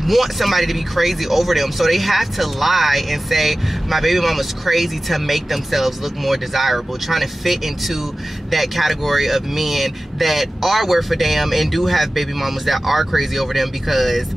want somebody to be crazy over them so they have to lie and say my baby mama's crazy to make themselves look more desirable trying to fit into that category of men that are worth a damn and do have baby mamas that are crazy over them because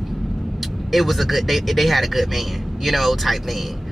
it was a good they, they had a good man you know type thing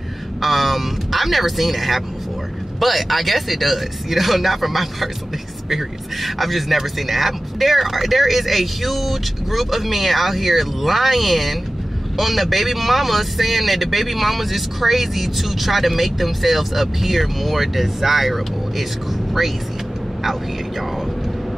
um, I've never seen that happen before, but I guess it does, you know, not from my personal experience. I've just never seen that happen. There are, there is a huge group of men out here lying on the baby mamas saying that the baby mamas is crazy to try to make themselves appear more desirable. It's crazy. out here, y'all.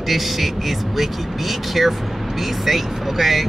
This shit is wicked. Be careful. Be safe, okay?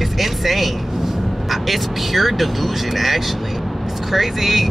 It's insane. It's pure delusion, actually. It's crazy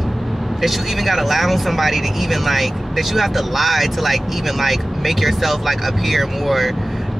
that you even gotta lie on somebody to even like that you have to lie to like even like make yourself like appear more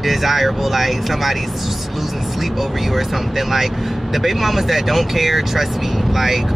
desirable like somebody's losing sleep over you or something. Like the baby mamas that don't care trust me like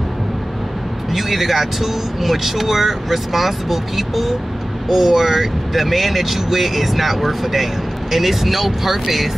you either got two mature responsible people or the man that you with is not worth a damn. And it's no purpose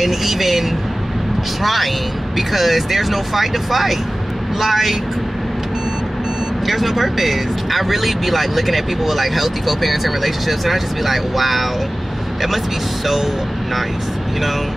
in even trying because there's no fight to fight like there's no purpose. I really be like looking at people with like healthy co-parenting relationships and i just be like wow that must be so nice you know?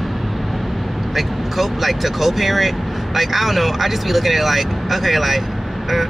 Like co like to co-parent like i don't know i just be looking at like okay like uh,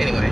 anyway.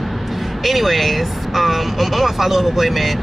Anyways um i'm on my follow-up appointment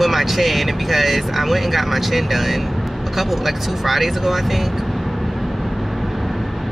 with my chin because i went and got my chin done a couple like two fridays ago i think.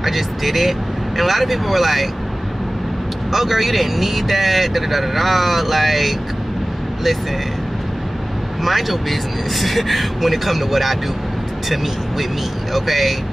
I just did it and a lot of people were like oh girl you didn't need that da da da da da. Like listen mind your business when it come to what I do to me with me okay?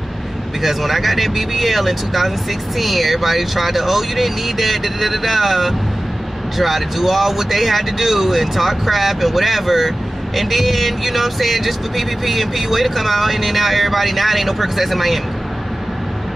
Because when I got that BBL in 2016 everybody tried to oh you didn't need that da da da da da. Try to do all what they had to do and talk crap and whatever. And then you know what I'm saying just for PPP and PUA to come out and then now everybody now it ain't no Percocets in Miami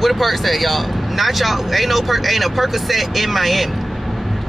what a Percocet y'all? Not y'all ain't no per ain't a Percocet in Miami.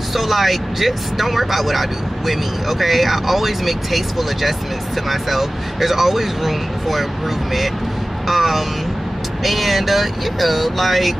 So like just don't worry about what I do with me okay? I always make tasteful adjustments to myself. There's always room for improvement. Um and uh yeah like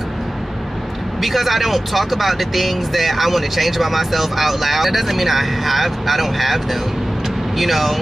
because I don't talk about the things that I want to change about myself out loud that doesn't mean I have I don't have them you know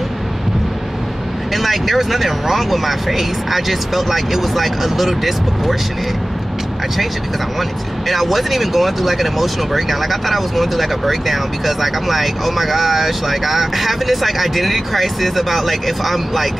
and like there was nothing wrong with my face I just felt like it was like a little disproportionate I changed it because I wanted to. And I wasn't even going through like an emotional breakdown. Like I thought I was going through like a breakdown because like I'm like, oh my gosh, like I having this like identity crisis about like if I'm like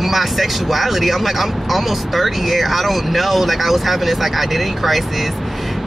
my sexuality. I'm like I'm almost 30 and I don't know. Like I was having this like identity crisis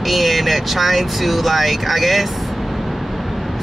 and trying to like I guess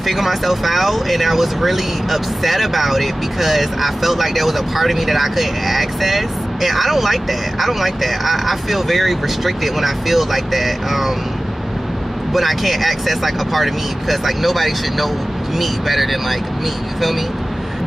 figure myself out and I was really upset about it because I felt like there was a part of me that I couldn't access. And I don't like that. I don't like that. I, I feel very restricted when I feel like that um, when I can't access like a part of me because like nobody should know me better than like me. You feel me?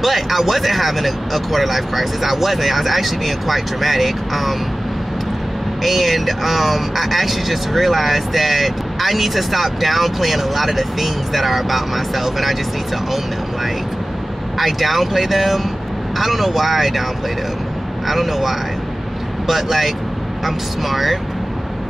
But I wasn't having a, a quarter life crisis. I wasn't. I was actually being quite dramatic. Um, and um, I actually just realized that I need to stop downplaying a lot of the things that are about myself and I just need to own them. Like I downplay them. I don't know why I downplay them. I don't know why. But like I'm smart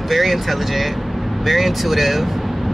very intelligent very intuitive.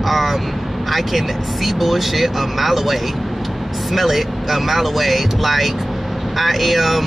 Um, I can see bullshit a mile away smell it a mile away. Like I am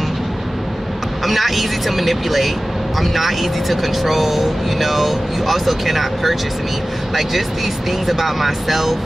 I'm not easy to manipulate I'm not easy to control, you know. You also cannot purchase me. Like just these things about myself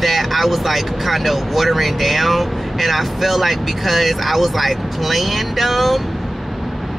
that I was like kind of watering down and I felt like because I was like playing dumb,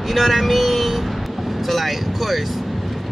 you know what I mean? So like, of course,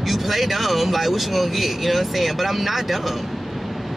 you play dumb, like what you gonna get, you know what I'm saying? But I'm not dumb.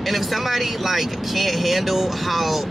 And if somebody like can't handle how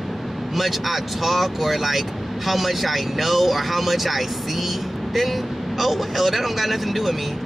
much I talk or like how much I know or how much I see, then oh well, that don't got nothing to do with me.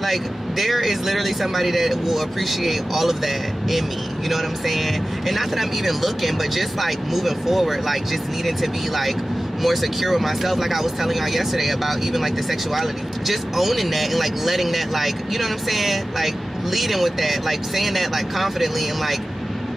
Like there is literally somebody that will appreciate all of that in me. You know what I'm saying? And not that I'm even looking, but just like moving forward, like just needing to be like more secure with myself like I was telling y'all yesterday about even like the sexuality just owning that and like letting that like you know what I'm saying like leading with that like saying that like confidently and like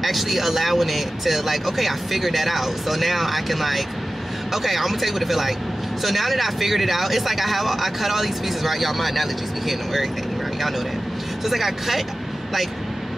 actually allowing it to like okay I figured that out so now I can like okay I'm gonna tell you what it feel like so now that I figured it out, it's like I have I cut all these pieces, right? Y'all, my analogies be hitting on everything, right? Y'all know that. So it's like I cut like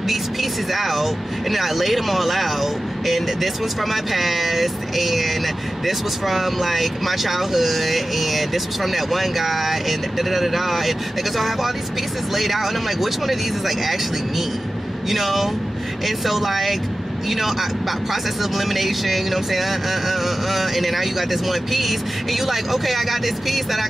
these pieces out and then I laid them all out and this was from my past and this was from like my childhood and this was from that one guy and da da da da da and like so I have all these pieces laid out and I'm like which one of these is like actually me you know and so like you know, by process of elimination, you know what I'm saying? Uh, uh, uh, uh, and then now you got this one piece, and you like, okay, I got this piece that I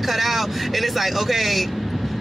cut out, and it's like, okay,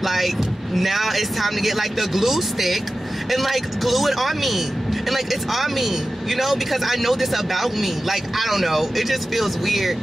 like now it's time to get like the glue stick and like glue it on me. And like it's on me, you know, because I know this about me. Like, I don't know. It just feels weird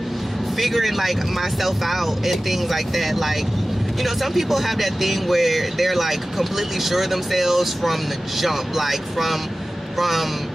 figuring like myself out and things like that. Like, you know, some people have that thing where they're like completely sure of themselves from the jump, like from from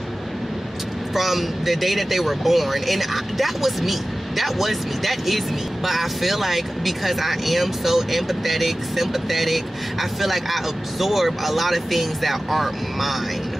from the day that they were born. And I, that was me. That was me. That is me. But I feel like because I am so empathetic, sympathetic, I feel like I absorb a lot of things that aren't mine.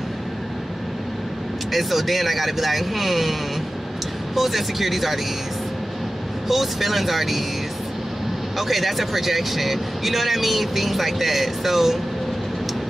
And so then I gotta be like, hmm, whose insecurities are these? Whose feelings are these? Okay, that's a projection. You know what I mean? Things like that. So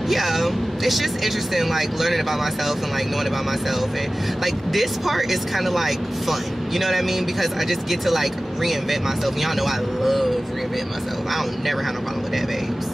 yeah it's just interesting like learning about myself and like knowing about myself. And like this part is kind of like fun. You know what i mean? Because i just get to like reinvent myself. Y'all know i love reinvent myself. I don't never have no problem with that babes.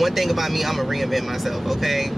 One thing about me i'm gonna reinvent myself okay?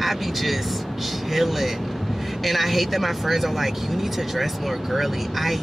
I be just chilling. And i hate that my friends are like you need to dress more girly. I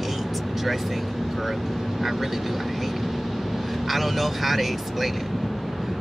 hate dressing girly. I really do. I hate it. I don't know how to explain it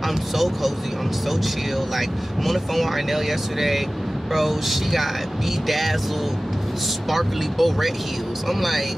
I'm so cozy. I'm so chill. Like, I'm on the phone with Arnell yesterday. Bro, she got bedazzled, sparkly red heels. I'm like,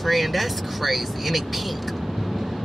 friend, that's crazy. And it pink,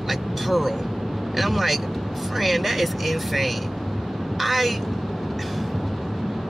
like pearl. And I'm like, friend, that is insane. I,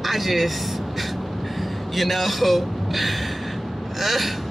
I just, you know, uh,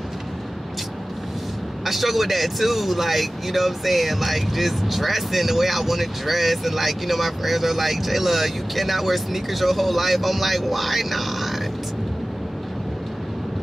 I struggle with that too. Like, you know what I'm saying? Like, just dressing the way I want to dress. And, like, you know, my friends are like, Jaelah, you cannot wear sneakers your whole life. I'm like, why not?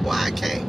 Why I can't?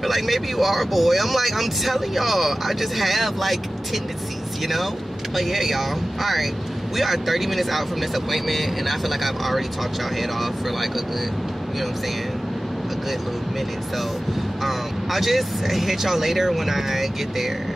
They're like, maybe you are a boy. I'm like, I'm telling y'all, I just have, like, tendencies, you know? But yeah, y'all. All right. We are 30 minutes out from this appointment. And I feel like I've already talked y'all head off for, like, a good, you know what I'm saying? A good little minute. So, um, I'll just hit y'all later when I get there.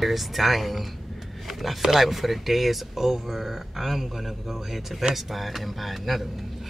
It's dying. And I feel like before the day is over, I'm gonna go head to Best Buy and buy another one.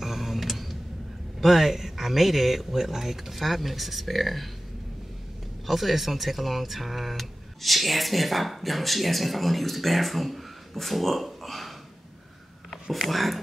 Um, but I made it with like five minutes to spare. Hopefully this don't take a long time. She asked me if I, you know, she asked me if I want to use the bathroom before, before I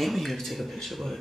came in here to take a picture, but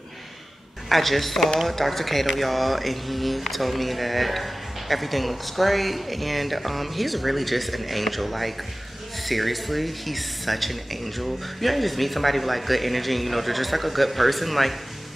I just saw Dr. Kaado, y'all, and he told me that everything looks great, and um, he's really just an angel. Like, seriously, he's such an angel. You you just meet somebody with like good energy, and you know, they're just like a good person. Like,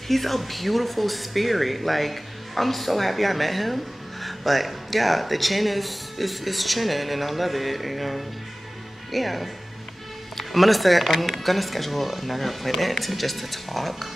he's a beautiful spirit. Like, I'm so happy I met him. But yeah, the chin is is is chinning, and I love it. You know, yeah. I'm gonna say I'm gonna schedule another appointment just to talk.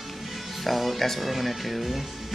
So that's what we're gonna do.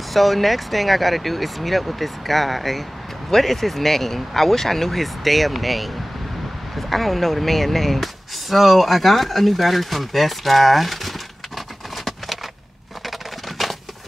So next thing I gotta do is meet up with this guy. What is his name? I wish I knew his damn name. Cause I don't know the man name. So I got a new battery from Best Buy.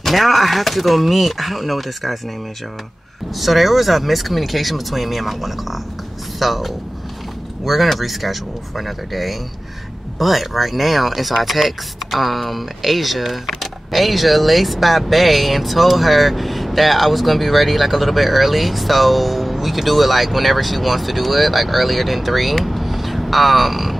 Now I have to go meet, I don't know what this guy's name is, y'all. So there was a miscommunication between me and my one o'clock. So we're gonna reschedule for another day but right now and so i text um asia asia laced by bay and told her that i was gonna be ready like a little bit early so we could do it like whenever she wants to do it like earlier than three um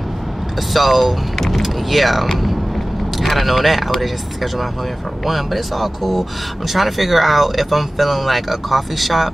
so yeah had I known that, I would have just scheduled my appointment for one. But it's all cool. I'm trying to figure out if I'm feeling like a coffee shop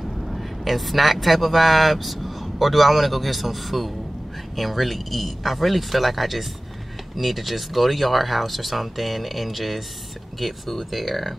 and snack type of vibes, or do I want to go get some food and really eat. I really feel like I just need to just go to Yard House or something and just get food there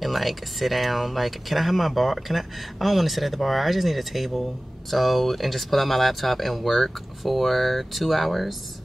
and like sit down. Like, can I have my bar? Can I? I don't want to sit at the bar. I just need a table. So, and just pull out my laptop and work for two hours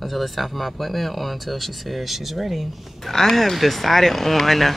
until it's time for my appointment or until she says she's ready. I have decided on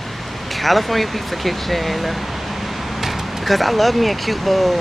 California Pizza Kitchen because I love me a cute little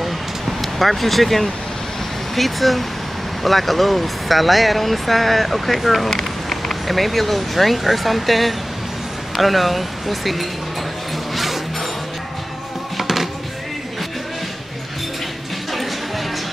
barbecue chicken pizza with like a little salad on the side. Okay, girl. And maybe a little drink or something. I don't know. We'll see.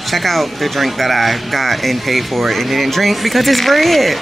Check out the drink that I got and paid for and didn't drink because it's red.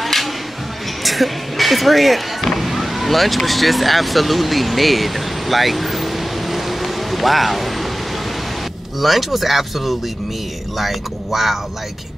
it's red. Lunch was just absolutely mid. Like, wow. Lunch was absolutely mid. Like, wow. Like,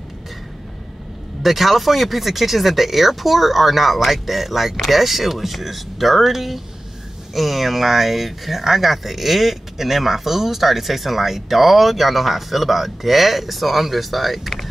the California Pizza Kitchens at the airport are not like that. Like, that shit was just dirty. And, like, I got the ick. And then my food started tasting like dog. Y'all know how I feel about that. So I'm just like,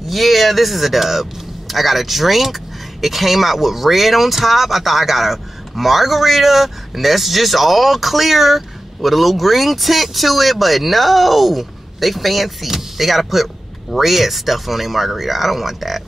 yeah, this is a dub. I got a drink. It came out with red on top. I thought I got a margarita. And that's just all clear with a little green tint to it. But no, they fancy. They got to put red stuff on a margarita. I don't want that.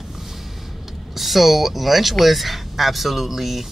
So lunch was absolutely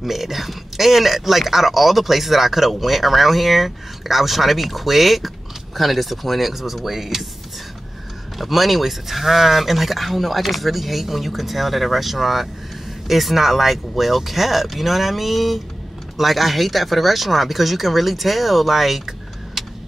mid. And like out of all the places that I could have went around here, like I was trying to be quick. Kind of disappointed because it was a waste of money, waste of time. And like, I don't know, I just really hate when you can tell that a restaurant it's not like well kept. You know what I mean? Like I hate that for the restaurant because you can really tell like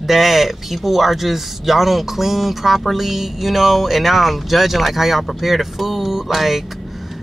that people are just y'all don't clean properly, you know, and now I'm judging like how y'all prepare the food. Like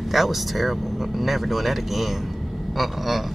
that was terrible. I'm never doing that again. Uh-uh.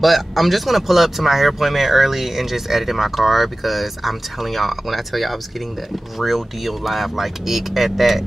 But I'm just gonna pull up to my hair appointment early and just edit in my car because I'm telling y'all, when I tell y'all I was getting the real deal live like ick at that.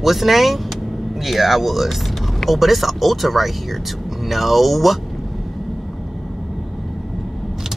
What's the name? Yeah, I was. Oh, but it's an Ulta right here too. No.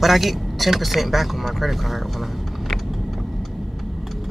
But I get 10% back on my credit card when I.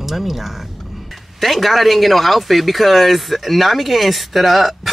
Let me not. Thank God I didn't get no outfit because now I'm getting stood up.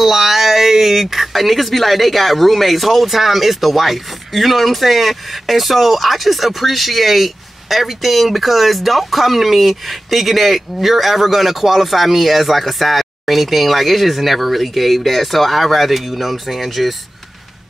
like niggas be like they got roommates whole time it's the wife you know what i'm saying and so i just appreciate everything because don't come to me thinking that you're ever gonna qualify me as like a side or anything like it just never really gave that so i rather you know what i'm saying just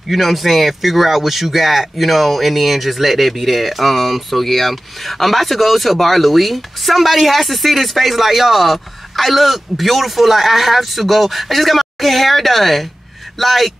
you know what I'm saying, figure out what you got, you know, and then just let that be that. Um, so yeah. I'm about to go to Bar Louie. Somebody has to see this face like, y'all, I look beautiful, like I have to go. I just got my hair done. Like,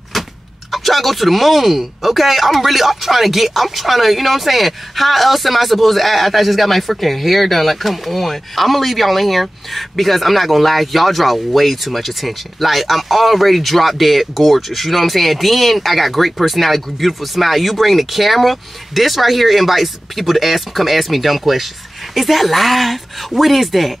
I'm trying to go to the moon, okay? I'm really, I'm trying to get, I'm trying to, you know what I'm saying? How else am I supposed to act after I just got my freaking hair done? Like, come on. I'm gonna leave y'all in here because I'm not gonna lie, y'all draw way too much attention. Like, I'm already drop dead gorgeous, you know what I'm saying? Then I got great personality, beautiful smile. You bring the camera, this right here invites people to ask, come ask me dumb questions. Is that live? What is that?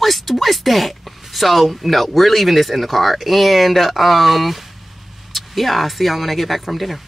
What's, what's that? So, no, we're leaving this in the car. And, um, yeah, I'll see y'all when I get back from dinner.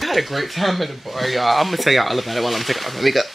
I had a great time at the bar, y'all. I'm gonna tell y'all all about it while I'm taking off my makeup.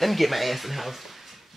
Let me get my ass in the house.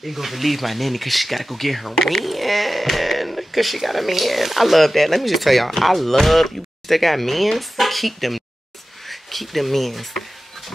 Ain't gonna believe my nanny because she gotta go get her man. Because she got a man. I love that. Let me just tell y'all, I love you that got men. Keep them. Keep them men.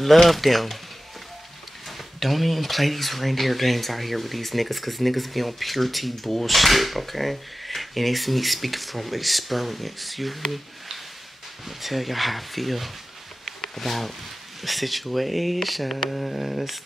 Love them. Don't even play these reindeer games out here with these niggas because niggas be on purity bullshit, okay? And it's me speaking from experience, you hear me? I'm tell y'all how I feel about situations.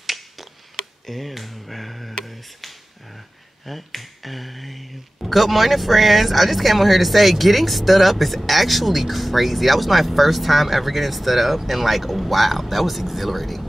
Errors. Uh, uh, uh. Good morning, friends. I just came on here to say getting stood up is actually crazy. That was my first time ever getting stood up, and like, wow, that was exhilarating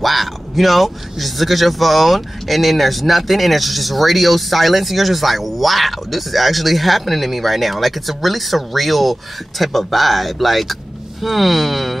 wow. You know you just look at your phone and then there's nothing and it's just radio silence and you're just like wow this is actually happening to me right now. Like it's a really surreal type of vibe. Like hmm.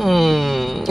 Hmm.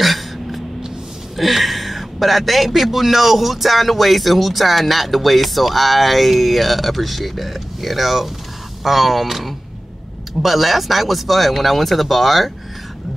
But i think people know who time to waste and who time not to waste so i uh, appreciate that you know? Um but last night was fun. When i went to the bar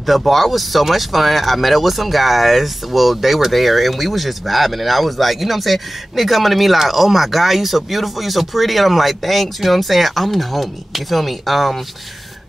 the bar was so much fun. I met up with some guys. Well, they were there and we was just vibing. And I was like, you know what I'm saying? They coming to me like, oh my God, you so beautiful, you so pretty. And I'm like, thanks, you know what I'm saying? I'm homie. You feel me? Um,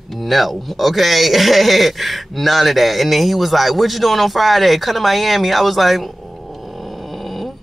no, okay? None of that. And then he was like, what you doing on Friday? Come to Miami. I was like, mm.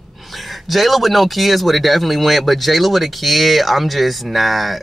Jaelah with no kids would have definitely went, but Jaelah with a kid, I'm just not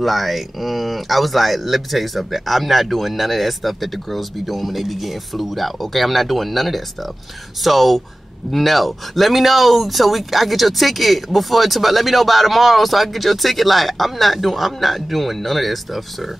like, mm, I was like, let me tell you something. I'm not doing none of that stuff that the girls be doing when they be getting flued out. Okay, I'm not doing none of that stuff. So no. Let me know so we I get your ticket before tomorrow. Let me know by tomorrow so I get your ticket. Like I'm not doing I'm not doing none of that stuff, sir.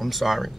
I'm sorry.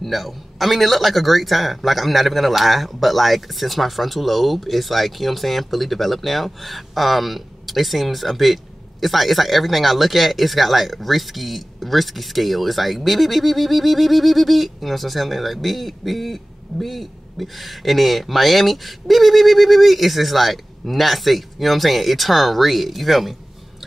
No. I mean, it looked like a great time. Like, I'm not even gonna lie, but like, since my frontal lobe is like, you know what I'm saying, fully developed now, um, it seems a bit. It's like it's like everything I look at, it's got like risky risky scale. It's like beep beep beep beep beep beep beep beep beep beep beep. You know what I'm saying? Like beep beep beep beep. And then Miami, beep beep beep beep beep beep. It's just like not safe. You know what I'm saying? It turned red. You feel me?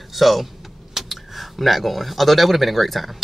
So I'm not going. Although that would have been a great time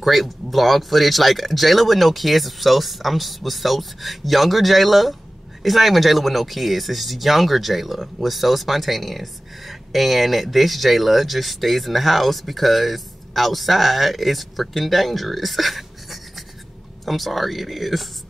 great vlog footage. Like Jaelah with no kids so I'm was so younger Jaelah. It's not even Jaelah with no kids. It's younger Jaelah was so spontaneous, and this Jaelah just stays in the house because outside is freaking dangerous. I'm sorry, it is.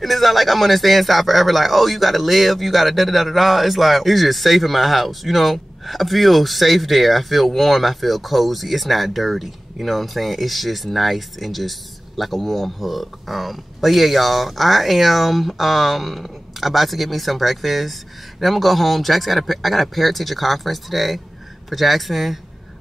And it's not like I'm gonna stay inside forever. Like, oh, you gotta live, you gotta da da da da da. It's like it's just safe in my house, you know. I feel safe there. I feel warm. I feel cozy. It's not dirty. You know what I'm saying? It's just nice and just like a warm hug. Um, but yeah, y'all, I am um about to get me some breakfast. And I'm gonna go home. Jackson got a I got a parent teacher conference today for Jackson.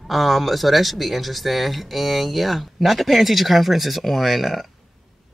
Um, so that should be interesting. And yeah, not the parent teacher conference is on uh,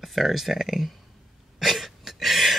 Thursday.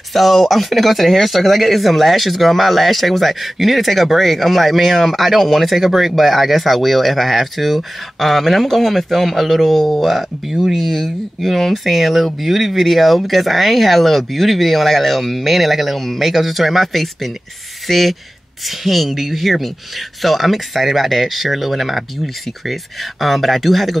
So I'm gonna go to the hair store because I get some lashes, girl. My lash tech was like, you need to take a break. I'm like, ma'am, I don't want to take a break, but I guess I will if I have to. Um, and I'm gonna go home and film a little uh, beauty, you know what I'm saying, a little beauty video because I ain't had a little beauty video in like a little minute, like a little makeup tutorial. My face been sick ting. Do you hear me? So i'm excited about that. Share a little bit of my beauty secrets. Um but i do have to go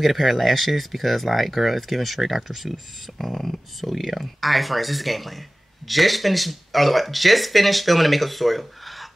get a pair of lashes because like girl it's giving straight dr seuss. Um so yeah. All right friends this is game plan. Just finished or just finished filming a makeup tutorial.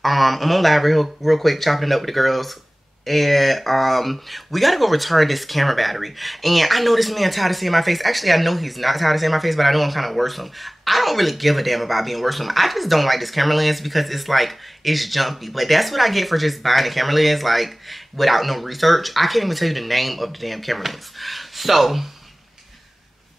Um i'm on live real real quick chopping it up with the girls and um we gotta go return this camera battery. And i know this man tired of seeing my face. Actually i know he's not tired of seeing my face but i know i'm kind of worse i don't really give a damn about being worse i just don't like this camera lens because it's like it's jumpy. But that's what i get for just buying a camera lens like without no research. I can't even tell you the name of the damn camera lens. So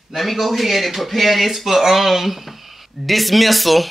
let me go ahead and prepare this for um dismissal.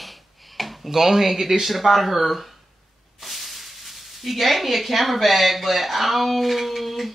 Go ahead and get this shit up out of her he gave me a camera bag, but I don't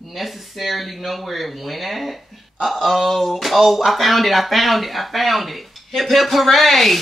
necessarily know where it went at. Uh-oh. Oh, I found it. I found it. I found it. Hip hip hooray.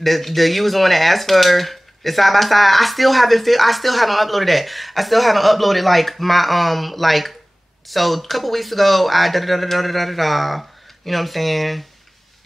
The the you was the one that asked for the side by side. I still haven't I still haven't uploaded that. I still haven't uploaded like my um like so a couple weeks ago I da da da da da da da da. You know what I'm saying?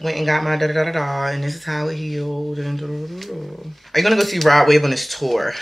Went and got my da da da da and this is how it healed. Da, da. Are you gonna go see Rod Wave on this tour?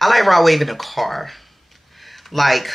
I like Rod Wave in a car. Like,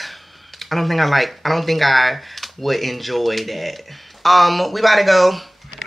I don't think I like. I don't think I would enjoy that. Um, we about to go.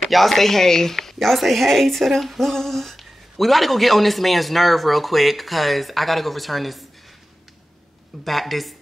Y'all say hey. Y'all say hey to the. We about to go get on this man's nerve real quick, cause I gotta go return this back this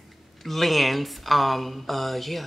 lens. Um, uh, yeah.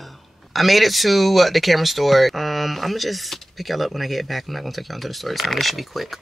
I made it to uh, the camera store. Um, I'm gonna just pick y'all up when I get back. I'm not gonna take y'all into the store this time. This should be quick.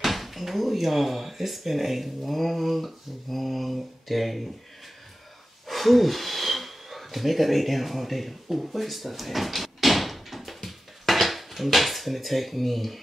Oh, y'all, it's been a long, long day. Whew. The makeup ain't down all day. Ooh, where's stuff at? I'm just gonna take me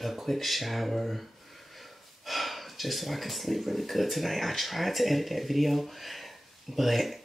a quick shower just so I can sleep really good tonight. I tried to edit that video, but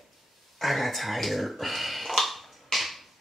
I got tired.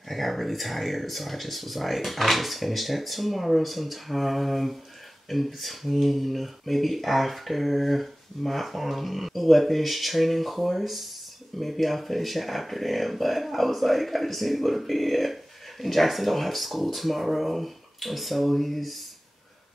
I got really tired. So I just was like, I'll just finish that tomorrow sometime in between, maybe after my um weapons training course. Maybe I'll finish it after then. But I was like, I just need to go to bed. And Jackson don't have school tomorrow. And so he's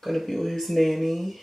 gonna be with his nanny.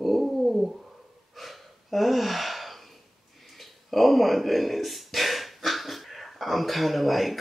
Ooh. Oh my goodness. I'm kind of like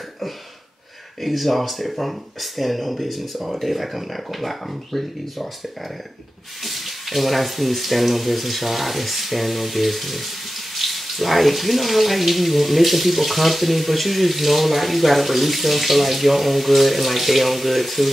exhausted from standing on business all day. Like I'm not gonna lie, I'm really exhausted by that. And when I see standing on business, y'all, I just stand on business. Like, you know how like you be missing people company, but you just know like you gotta release them for like your own good and like their own good too.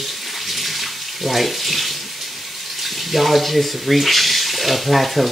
Like y'all just reach a plateau.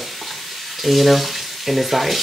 You know? And it's like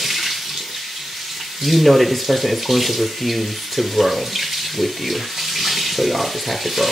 you know that this person is going to refuse to grow with you. So y'all just have to grow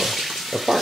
apart.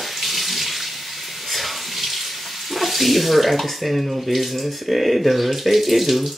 So, feet hurt after standing on business. It does. It, it do.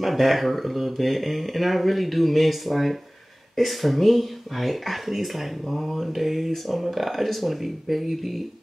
My back hurt a little bit, and, and I really do miss like it's for me. Like after these like long days, oh my god, I just want to be baby.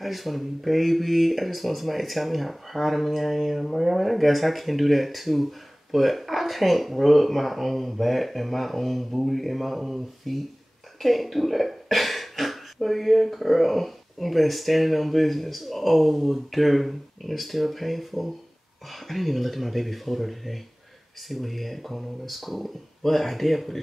I just want to be baby. I just want somebody to tell me how proud of me I am. I guess I can do that too, but I can't rub my own back and my own booty and my own feet. I can't do that. but yeah, girl, I've been standing on business all day. It's still painful. I didn't even look at my baby photo today. See what he had going on in school. But I did put the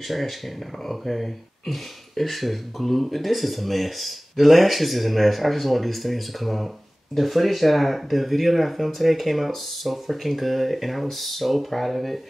trash can out, okay? It's just glue. This is a mess. The lashes is a mess. I just want these things to come out. The footage that I, the video that I filmed today came out so freaking good and I was so proud of it.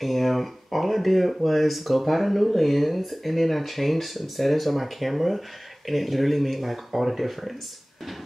And all I did was go buy a new lens and then I changed some settings on my camera and it literally made like all the difference.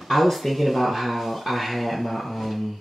I was thinking about how I had my, um,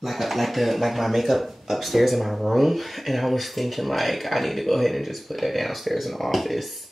like a, like the like my makeup upstairs in my room and I was thinking like I need to go ahead and just put that downstairs in the office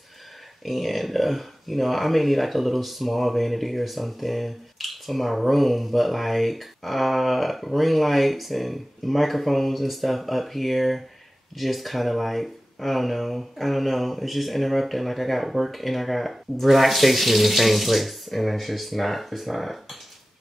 and uh, you know I may need like a little small vanity or something for my room but like uh ring lights and microphones and stuff up here just kind of like I don't know. I don't know. It's just interrupting. Like I got work and I got relaxation in the same place. And it's just not, it's not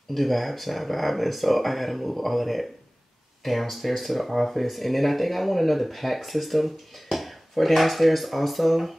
the vibes not vibing. So I gotta move all of that downstairs to the office. And then I think I want another pack system for downstairs also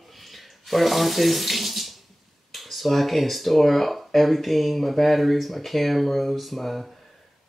for the office. So I can store everything, my batteries, my cameras, my,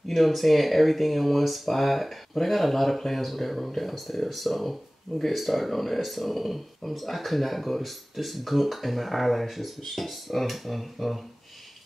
you know what I'm saying, everything in one spot. But I got a lot of plans with that room downstairs. So We'll get started on that soon. I'm, I could not go to this gunk in my eyelashes was just uh, uh, uh,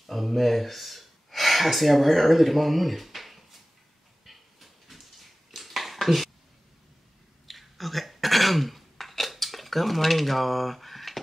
a mess. I see I'll be early tomorrow morning. okay. Good morning, y'all.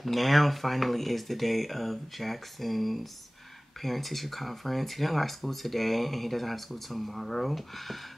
Now finally is the day of Jackson's parent-teacher conference. He didn't have school today and he doesn't have school tomorrow.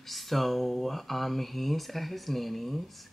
So um, he's at his nanny's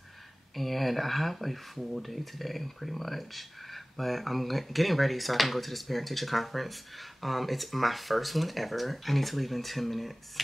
and I have a full day today pretty much but I'm getting ready so I can go to this parent teacher conference. Um, it's my first one ever. I need to leave in 10 minutes.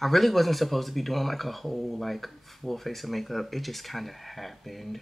I really wasn't supposed to be doing like a whole like full face of makeup. It just kind of happened.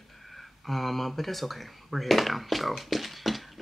Um, but that's okay. We're here now, so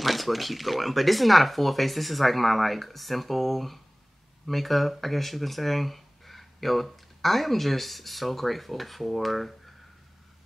might as well keep going. But this is not a full face. This is like my like simple makeup, I guess you can say. Yo, I am just so grateful for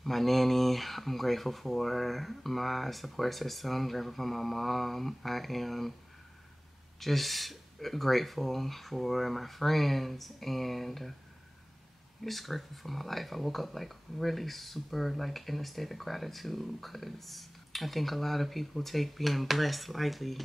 my nanny. I'm grateful for my support system. I'm grateful for my mom. I am just grateful for my friends and just grateful for my life. I woke up like really super like in a state of gratitude because I think a lot of people take being blessed lightly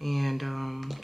and um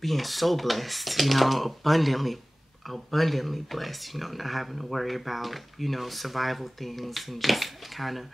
being so blessed, you know, abundantly abundantly blessed, you know, not having to worry about, you know, survival things and just kind of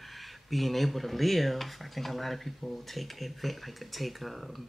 being able to live. I think a lot of people take it like take um,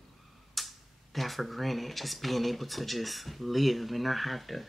that for granted, just being able to just live and not have to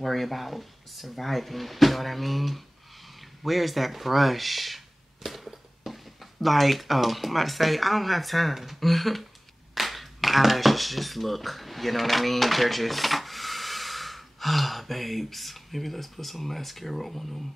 worry about surviving. You know what I mean? Where's that brush? Like, oh, I'm about to say, I don't have time. My eyelashes just look, you know what I mean? They're just Ah, babes. Maybe let's put some mascara on them.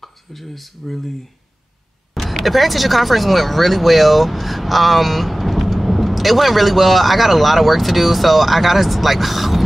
Cause it just really... The parent-teacher conference went really well. Um, it went really well. I got a lot of work to do, so I gotta like,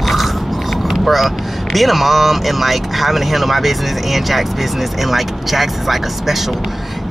bruh, being a mom and like having to handle my business and Jack's business, and like Jack's is like a special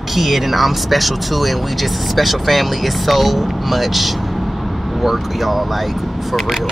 kid, and I'm special too, and we just a special family. is so much work, y'all. Like for real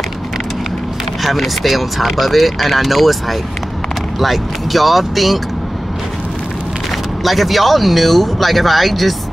having to stay on top of it and I know it's like like y'all think like if y'all knew like if I just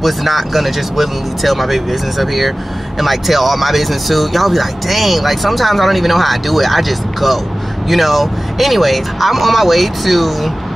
was not gonna just willingly tell my baby business up here and like tell all my business too y'all be like dang like sometimes I don't even know how I do it I just go you know anyways I'm on my way to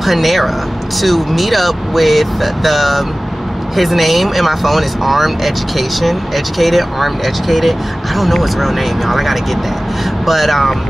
Panera to meet up with the his name in my phone is Armed Education, Educated, Armed Educated. I don't know his real name, y'all. I gotta get that. But um,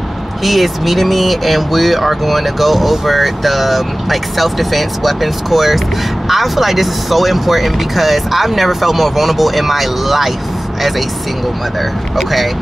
he is meeting me, and we are going to go over the like self-defense weapons course. I feel like this is so important because I've never felt more vulnerable in my life as a single mother. Okay,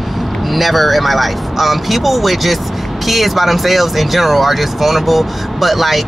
never in my life. Um, people with just kids by themselves in general are just vulnerable. But like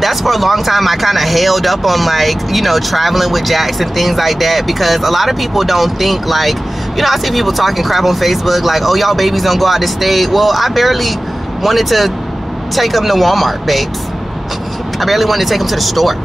that's for a long time I kind of held up on like, you know, traveling with Jax and things like that because a lot of people don't think like, you know, I see people talking crap on Facebook like, oh, y'all babies don't go out to state. Well, I barely wanted to take them to Walmart, babes. I barely wanted to take them to the store,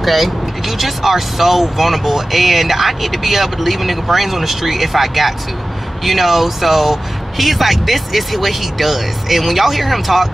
okay? You just are so vulnerable and I need to be able to leave a nigga brains on the street if I got to, you know? So he's like, this is what he does. And when y'all hear him talk,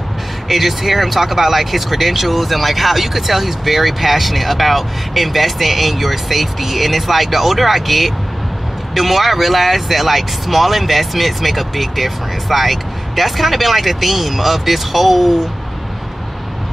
and just hear him talk about like his credentials and like how you could tell he's very passionate about investing in your safety and it's like the older i get the more i realize that like small investments make a big difference. Like that's kind of been like the theme of this whole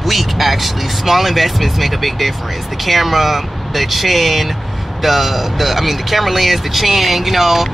week actually. Small investments make a big difference. The camera the chin the the i mean the camera lens the chin you know.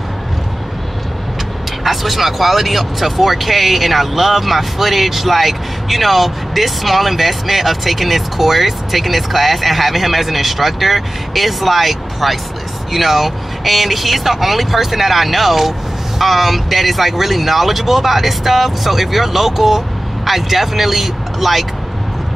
I switched my quality to 4K and I love my footage. Like, you know, this small investment of taking this course, taking this class, and having him as an instructor is like priceless, you know? And he's the only person that I know um, that is like really knowledgeable about this stuff. So if you're local, I definitely like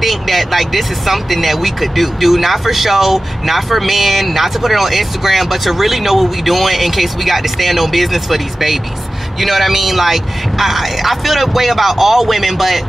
think that like this is something that we could do do not for show not for men not to put it on instagram but to really know what we doing in case we got to stand on business for these babies you know what i mean like i i feel that way about all women but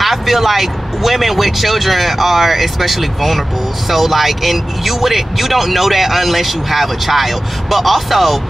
I feel like women with children are especially vulnerable. So like, and you wouldn't, you don't know that unless you have a child. But also,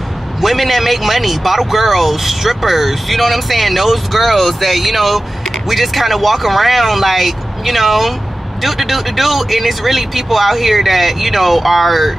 women that make money, bottle girls, strippers, you know what I'm saying? Those girls that, you know, we just kind of walk around like, you know, do do do do do, and it's really people out here that you know are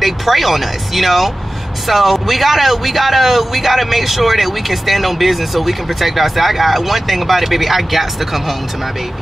they prey on us, you know. So we gotta we gotta we gotta make sure that we can stand on business so we can protect ourselves. I got one thing about it, baby. I got to come home to my baby.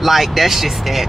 Like that's just that.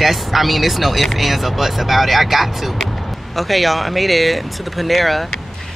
That's I mean, it's no ifs, ands, or buts about it. I got to. Okay, y'all, I made it to the Panera.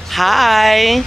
Hi.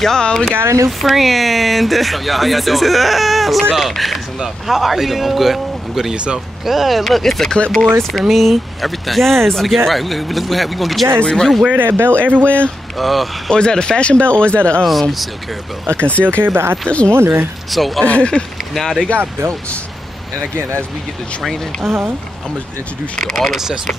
Y'all, we got a new friend. So y'all, how y'all doing? What's love? What's love? How are How you you? doing? I'm good. I'm good. And yourself? Good. Look, it's a clipboards for me. Everything. Yes, we got- right. We, we, we, we gonna get you Yes, the way you wear that belt everywhere, Uh, or is that a fashion belt, or is that a um concealed carry belt. a concealed carry belt? I just was wondering. So um, now they got belts, and again, as we get the training, Uh huh. I'm gonna introduce you to all the accessories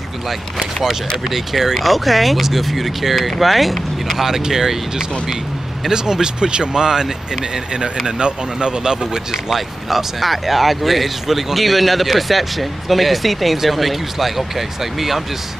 you can like, like as far as your everyday carry. Okay. What's good for you to carry? Right. You know how to carry. You're just gonna be, and it's gonna just put your mind in in in, a, in a, on another level with just life. You know what I'm uh, saying? I, I agree. Yeah, it's just really gonna give you make you- another yeah. perception. It's gonna make you see things it's gonna differently. make you like okay. It's like me. I'm just,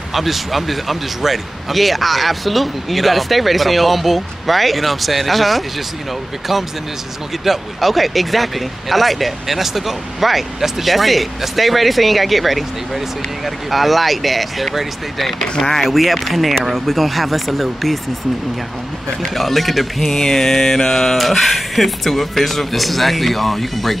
I'm just, I'm just, I'm just ready. I'm yeah, just I, absolutely. You, You gotta know, stay ready. but so I'm you don't- humble, right? You know what I'm saying? It's Uh-huh. just, it's just, you know, if it comes, then it's, it's gonna get dealt with. Okay, You know I exactly. mean? I, like that. And that's the goal. Right. That's the That's training. it. That's the stay ready so you ain't gotta get ready. Stay ready so you ain't gotta get. I ready. like that. Stay ready, stay dangerous. All right, we at Panera. We're gonna have us a little business meeting, y'all. y'all, look at the pen. Uh, it's too official. This is actually, um, you can break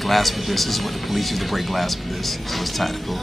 glass with this. This is what the police use to break glass with this. So it's tactical.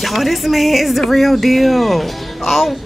Y'all, this man is the real deal. Oh,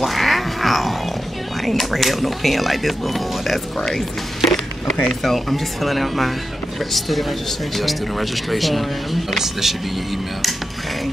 wow. I ain't never held no pen like this before. That's crazy. Okay, so I'm just filling out my student registration. Your student registration. Oh, This, this should be your email. Okay.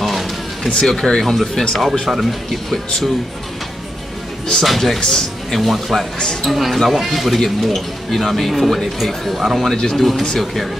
um, concealed carry home defense. I always try to get put two subjects in one class because I want people to get more. You know what I mean for what they pay for. I don't want to just do a concealed carry.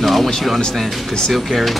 No, I want you to understand concealed carry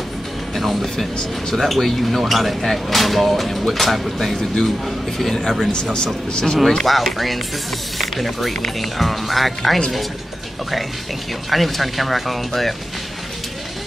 and home defense. So that way you know how to act on the law and what type of things to do if you're in, ever in a self-defense mm-hmm. situation. Wow, friends, this has been a great meeting. Um, I, I ain't even. Turn, okay, thank you. I didn't even turn the camera back on, but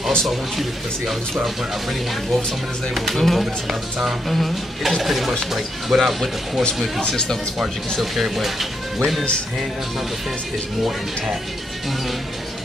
Also, I want you to see. This is what I, want- I really want to go over some of this today, but we'll go mm-hmm. over this another time. Mm-hmm. It's just pretty much like what I what the course would consist of as far as you concealed carry. But women's handgun self-defense is more intact.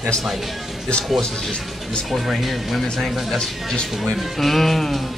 That's like this course is just this course right here, women's handgun. That's just for women. Mm.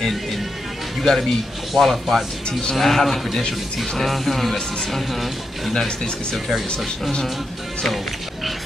And and you got to be qualified to teach that. I have the mm. credential to teach that through mm-hmm. USCC, mm-hmm. the United States Concealed Carry Association. Mm-hmm. So.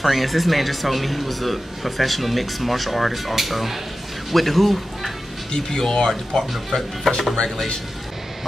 friends, this man just told me he was a professional mixed martial artist also. With the who? DPOR, Department of Professional Regulation.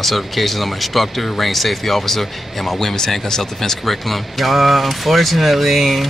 My certifications, I'm an instructor, range safety officer, and my women's handgun self-defense curriculum. Y'all, unfortunately,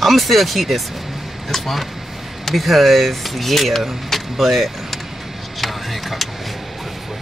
I'm still keep this one That's fine. because yeah, but John Hancock on here real quick for you.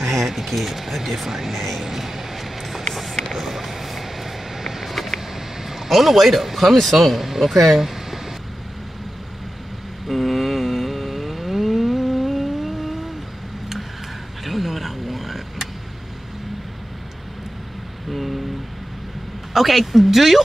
I had to get a different name. On the way though, coming soon. Okay. Mm, I don't know what I want. Mm. Okay, do you?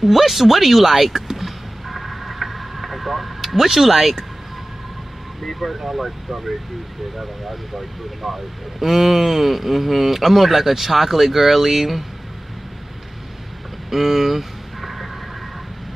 Which? What do you like? What you like? Me personally, I like strawberry cheesecake. I don't know. I just like fruit and all. Mm, mm-hmm. I'm more of like a chocolate girly. Mm,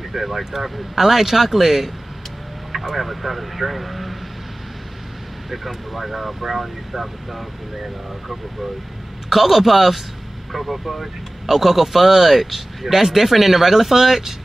You said like chocolate? I like chocolate. I would have a chocolate string. It comes with like uh, brownie, chocolate chunks, and then uh, cocoa Puffs. Cocoa Puffs. Cocoa fudge? Oh, cocoa fudge. Yes, That's ma'am. different than the regular fudge?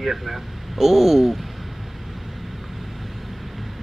Yes, ma'am. Ooh.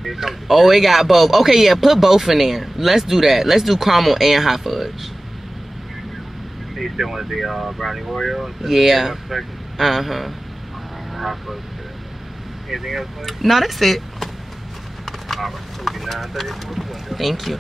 It Oh, it got both. Okay, yeah, put both in there. Let's do that. Let's do caramel and hot fudge. You still want the uh, brownie Oreo? Yeah. Uh-huh. Hot fudge. uh, Anything else, please? No, that's it. All right. It'll be 932 window. Thank you.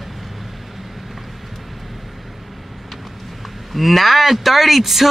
932?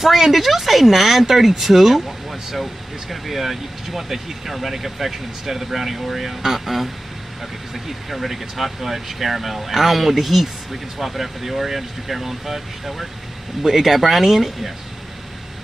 Friend, did you say 932? One, one, so it's going to be a. You, did you want the Heath Caramel affection instead of the brownie Oreo? Uh-uh. Okay, because the Heath Caramel gets hot fudge, caramel, and I don't want the Heath. We can swap it out for the Oreo and just do caramel and fudge. That work? But It got brownie in it? Yes.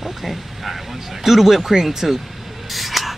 Okay. All right, one second. Do the whipped cream too.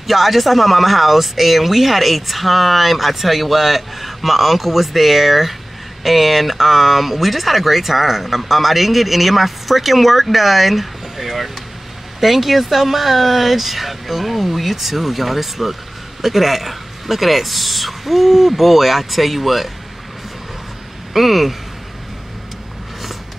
Y'all, I just left my mama house and we had a time. I tell you what, my uncle was there and um, we just had a great time. Um, um, I didn't get any of my freaking work done. Thank you so much. Ooh, you too, y'all. This look, look at that. Look at that. Ooh, boy, I tell you what. Mmm.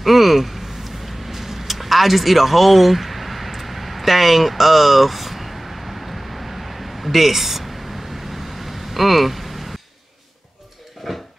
Mmm. I just eat a whole thing of this. Mmm.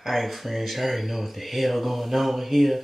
Alright, friends, you already know what the hell going on here.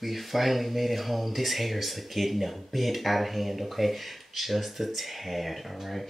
We finally made it home. This hair is getting a bit out of hand, okay? Just a tad, alright?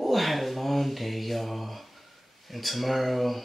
Oh, I had a long day, y'all. And tomorrow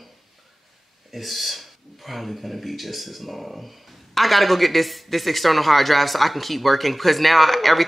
is probably gonna be just as long. I gotta go get this this external hard drive so I can keep working because now every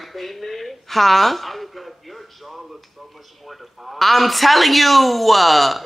huh? I'm telling you, uh,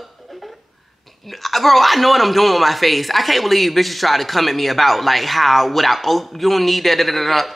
bro. I know what I'm doing with my face. I can't believe bitches try to come at me about like how without oh you don't need that. Da, da, da, da.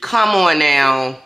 Come on now.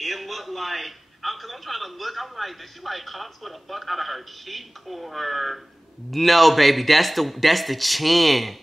It looked like, um, cause I'm trying to look, I'm like, did she like contour the fuck out of her cheek or No, baby, that's the that's the chin.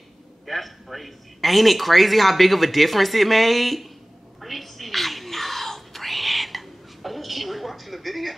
that's crazy? Ain't it crazy how big of a difference it made? Crazy. I know, friend. Are you keep rewatching the video?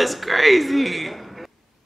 I know it's crazy.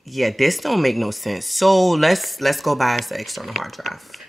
Yeah, this don't make no sense. So let's let's go buy us an external hard drive.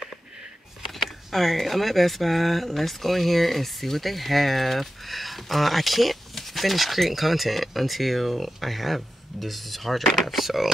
All right, I'm at Best Buy. Let's go in here and see what they have. Uh, I can't finish creating content until I have this hard drive. So,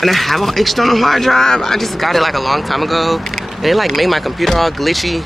and I have an external hard drive. I just got it like a long time ago, and it like made my computer all glitchy.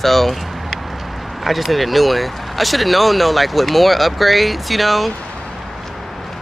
So I just need a new one. I should have known though, like with more upgrades, you know,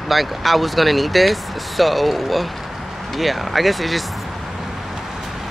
like I was gonna need this. So yeah, I guess it just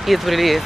is what it is.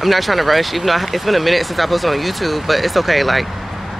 I'm not trying to rush, even though I- it's been a minute since I posted on YouTube, but it's okay. Like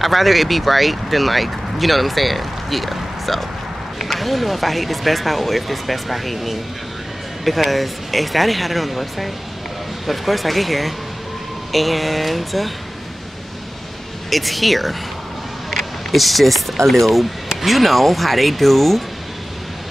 I'd rather it be right than like, you know what I'm saying? Yeah. So I don't know if I hate this Best Buy or if this Best Buy hate me because it's that it had it on the website, but of course I get here and it's here. It's just a little, you know how they do.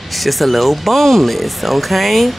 It's just a little boneless, okay?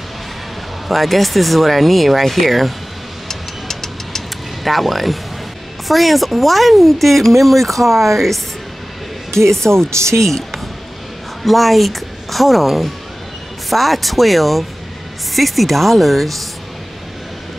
Well, I guess this is what I need right here. That one. Friends, why did memory cards get so cheap? Like, hold on. 512 $60.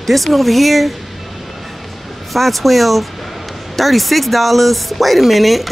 This one over here, 512 $36. Wait a minute.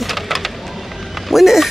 When the,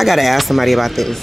I gotta ask somebody about this.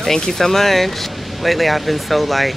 Thank you so much. Lately I've been so like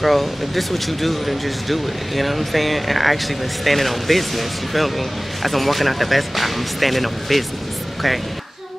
girl, if this is what you do, then just do it. You know what I'm saying? And I actually been standing on business. You feel me? As I'm walking out the Best Buy, I'm standing on business. Okay.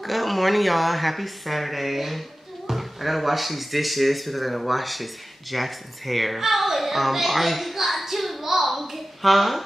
Good morning, y'all. Happy Saturday. I gotta wash these dishes because I gotta wash this Jackson's hair. Oh, Um, are got too long. Huh?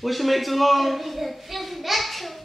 What you make too long? That's too long.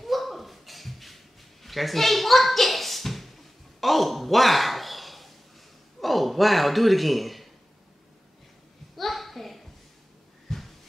Jackson. They want this. Oh wow. Oh wow. Do it again. Look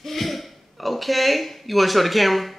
there. Okay. You want to show the camera?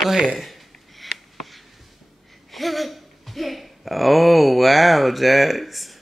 Go ahead. Oh wow, Jax.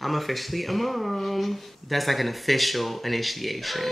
I'm officially a mom. That's like an official initiation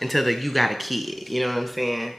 until the you got a kid. You know what I'm saying?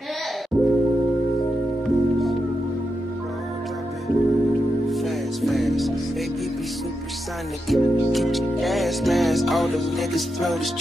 All them niggas throw this.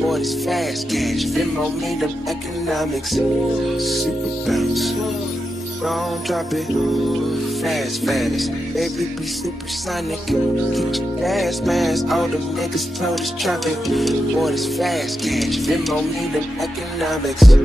Boy, this fast cash. Venmo me them economics. Super bounce. Don't drop it. Fast, fast. Baby be supersonic. Get your gas mask. All them niggas throw this traffic. Boy, this fast cash. Venmo me them economics. Get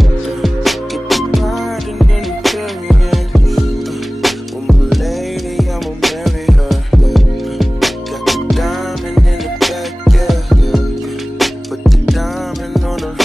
the garden in the period. With my lady, I'ma marry her. Got the diamond in the back, yeah. Put the diamond on her.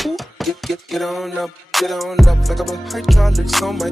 Get, get, get on up, get on up. Like I'm a hydraulics on my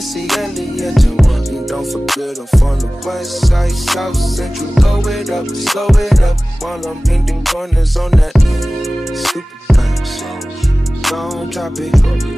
Snoop and Missy Elliott. And don't forget, I'm from the west side, south central. Go it up, slow it up. While I'm bending corners on that super bounce. Don't drop it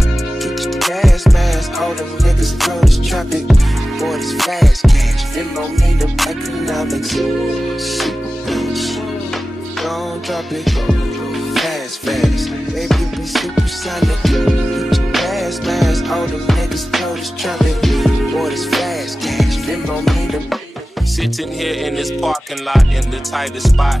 tightest spot.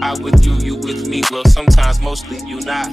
I with you, you with me. Well, sometimes mostly you not.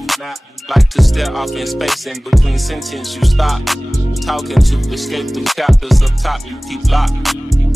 Like to stare off in space and between sentence you stop. Talking to escape the chapters up top you keep locked.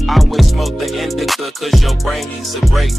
I Always smoke the indica cause your brain needs a break.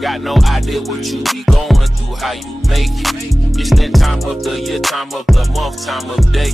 Got no idea what you be going through, how you make it. It's that time of the year, time of the month, time of day.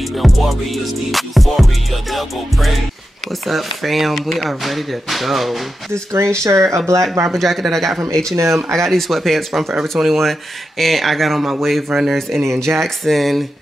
Even warriors need euphoria, they'll go pray. What's up, fam? We are ready to go. This green shirt, a black bomber jacket that I got from H&M. I got these sweatpants from Forever 21, and I got on my Wave Runners. And then Jackson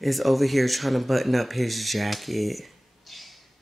is over here trying to button up his jacket.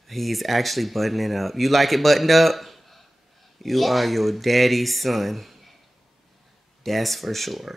He's actually buttoning up. You like it buttoned up? You are your daddy's son. That's for sure.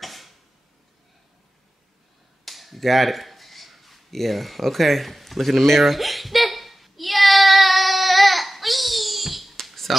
You got it. Yeah, okay. Look in the mirror. Yeah. So,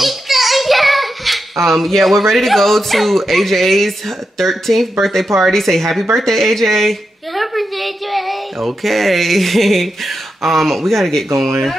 um, yeah, we're ready to go to AJ's 13th birthday party. Say happy birthday, AJ. Happy birthday. AJ. Okay. um, we gotta get going.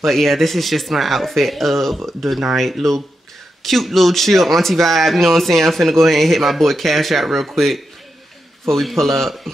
But yeah, this is just my outfit of the night. Little cute little chill auntie vibe. You know what I'm saying? I'm finna go ahead and hit my boy Cash out real quick before we pull up.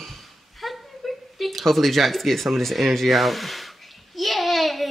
Hopefully Jax gets some of this energy out.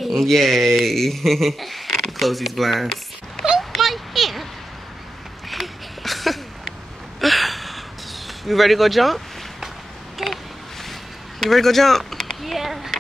Yay. Yay. Close these blinds. Oh, my hand. You ready to go jump? Okay. You ready to go jump? Yeah.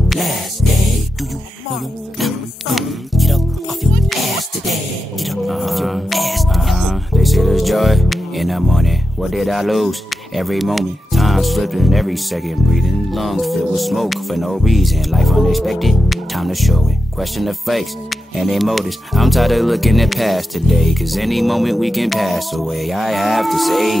What did I lose? Every moment, time slipping every second, breathing lungs filled with smoke for no reason. Life unexpected, time to show it. Question the fakes. and they motives. I'm tired of looking at past today, cause any moment we can pass away. I have to say,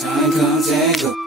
Time comes and go.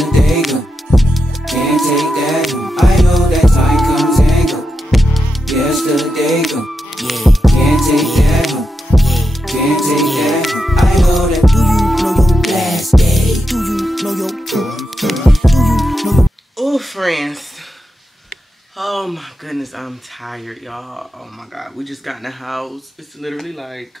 Tired, y'all. Oh my god, we just got in the house. It's literally like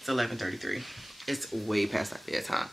it's 11:33. It's way past our bedtime.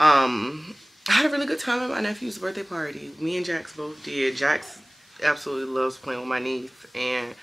Um, I had a really good time at my nephew's birthday party. Me and Jax both did. Jax absolutely loves playing with my niece, and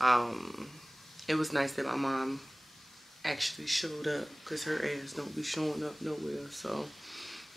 um, it was nice that my mom actually showed up because her ass don't be showing up nowhere. So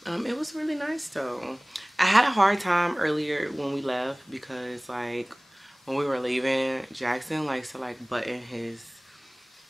um, it was really nice though. I had a hard time earlier when we left because like when we were leaving, Jackson likes to like button his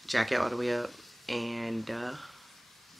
jacket all the way up and uh,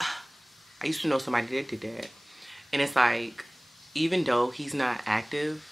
I used to know somebody that did that. And it's like, even though he's not active,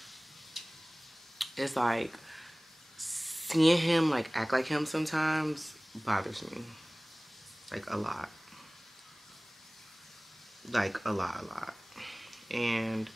it's like seeing him like act like him sometimes bothers me. Like a lot. Like a lot, a lot. And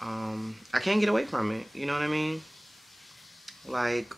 um, I can't get away from it. You know what I mean? Like,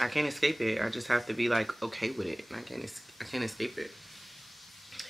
I can't escape it. I just have to be like okay with it. I can't. I can't escape it.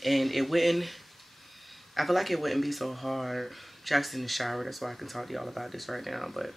And it wouldn't. I feel like it wouldn't be so hard. Jack's in the shower. That's why I can talk to y'all about this right now. But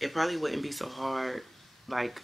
it probably wouldn't be so hard, like,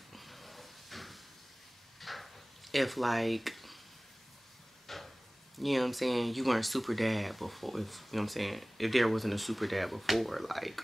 if like you know what I'm saying, you weren't super dad before, if, you know what I'm saying, if there wasn't a super dad before, like,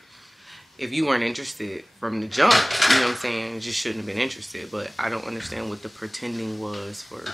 if you weren't interested from the jump, you know what I'm saying, you just shouldn't have been interested, but I don't understand what the pretending was for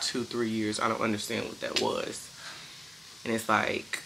two, three years, I don't understand what that was, and it's like,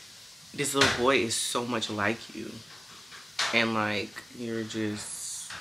this little boy is so much like you, and like, you're just,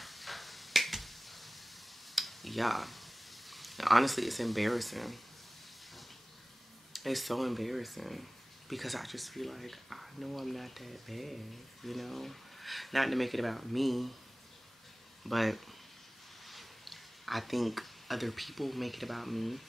yeah, and honestly, it's embarrassing. It's so embarrassing because I just feel like I know I'm not that bad, you know? Not to make it about me, but I think other people make it about me.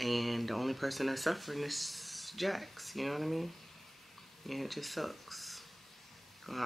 And the only person that's suffering is Jax, you know what I mean? Yeah, it just sucks.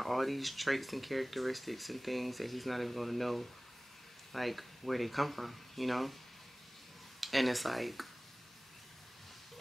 all these traits and characteristics and things that he's not even going to know, like, where they come from, you know? And it's like,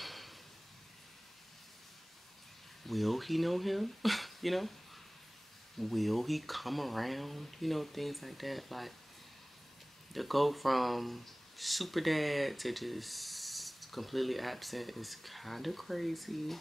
will he know him? you know? Will he come around? You know, things like that. Like, to go from super dad to just completely absent is kind of crazy.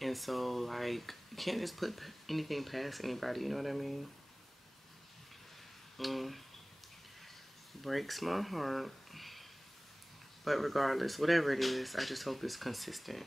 And so, like, you can't just put anything past anybody, you know what I mean? Mm. Breaks my heart. But regardless, whatever it is, I just hope it's consistent,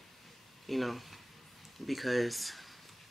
you know? because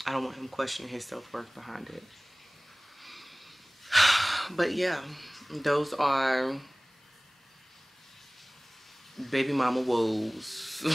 I don't want him questioning his self-worth behind it. But yeah, those are baby mama woes.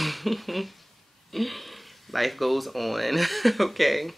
Life goes on, okay?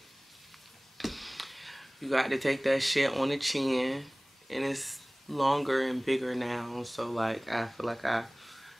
You got to take that shit on the chin and it's longer and bigger now. So like, I feel like I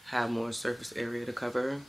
have more surface area to cover.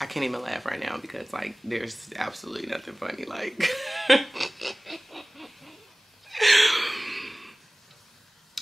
I can't even laugh right now because like there's absolutely nothing funny. Like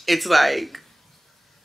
it's like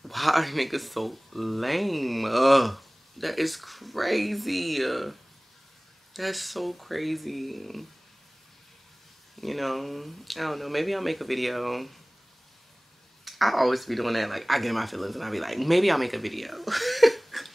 why are niggas so lame? Ugh, that is crazy. That's so crazy. You know, I don't know. Maybe I'll make a video. I always be doing that. Like I get my feelings and I'll be like, maybe I'll make a video.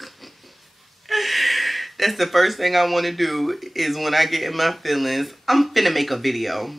That's the first thing I want to do is when I get in my feelings, I'm finna make a video.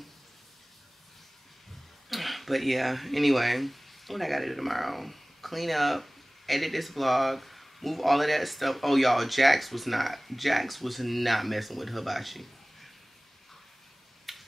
But yeah, anyway, what I gotta do tomorrow? Clean up, edit this vlog, move all of that stuff. Oh, y'all, Jax was not, Jax was not messing with Hibachi.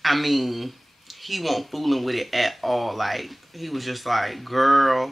I mean, he won't fooling with it at all. Like, he was just like, girl,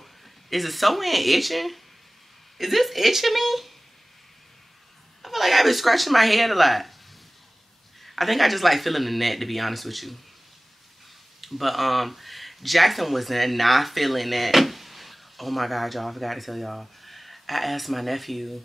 is it sewing itching? Is this itching me? Like I've been scratching my head a lot. I think I just like feeling the net, to be honest with you. But um, Jackson was not feeling that. Oh my God, y'all, I forgot to tell y'all. I asked my nephew,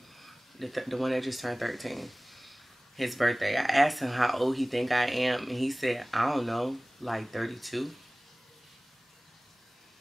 the, th the one that just turned 13, his birthday. I asked him how old he think I am. And he said, I don't know, like 32.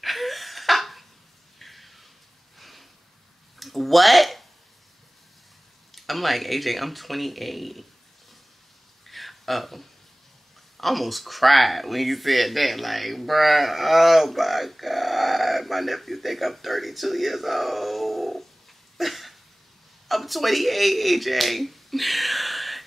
what? I'm like, AJ, I'm 28. Oh. I almost cried when you said that. Like, bruh, oh my God. My nephew think I'm 32 years old. I'm 28, AJ.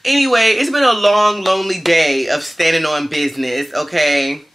Anyway, it's been a long, lonely day of standing on business, okay?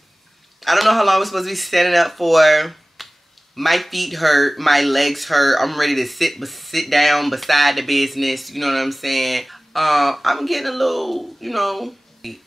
I don't know how long I'm supposed to be standing up for. My feet hurt. My legs hurt. I'm ready to sit sit down beside the business. You know what I'm saying? Uh, I'm getting a little, you know,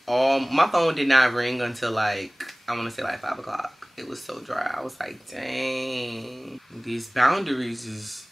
um, my phone did not ring until like, I want to say like 5 o'clock. It was so dry. I was like, dang. These boundaries is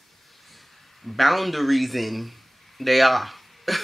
boundaries and they are. and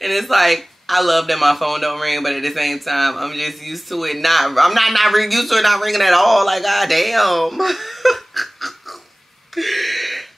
it's like, I love that my phone don't ring, but at the same time, I'm just used to it not. I'm not not used to it not ringing at all. Like, god damn.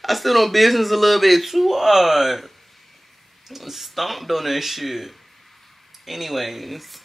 I stood on business a little bit too hard. Stomped on that shit. Anyways,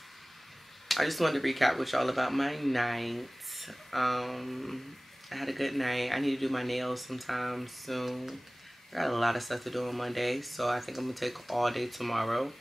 I just wanted to recap with y'all about my night. Um, I had a good night. I need to do my nails sometime soon. I got a lot of stuff to do on Monday, so I think I'm gonna take all day tomorrow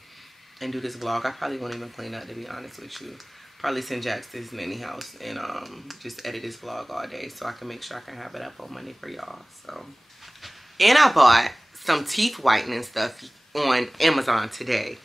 and do this vlog. I probably won't even clean up to be honest with you. Probably send Jax to his nanny house and um, just edit this vlog all day so I can make sure I can have it up on Monday for y'all. So, and I bought some teeth whitening stuff on Amazon today.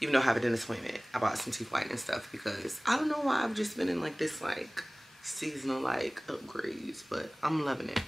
Even though I have a dentist appointment, I bought some teeth whitening stuff because I don't know why I've just been in like this like seasonal like upgrades, but I'm loving it.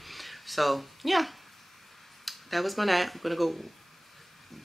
So yeah, that was my night. I'm gonna go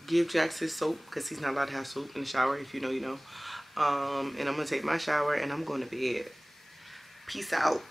give Jax his soap because he's not allowed to have soap in the shower. If you know, you know. Um, and I'm gonna take my shower and I'm going to bed. Peace out.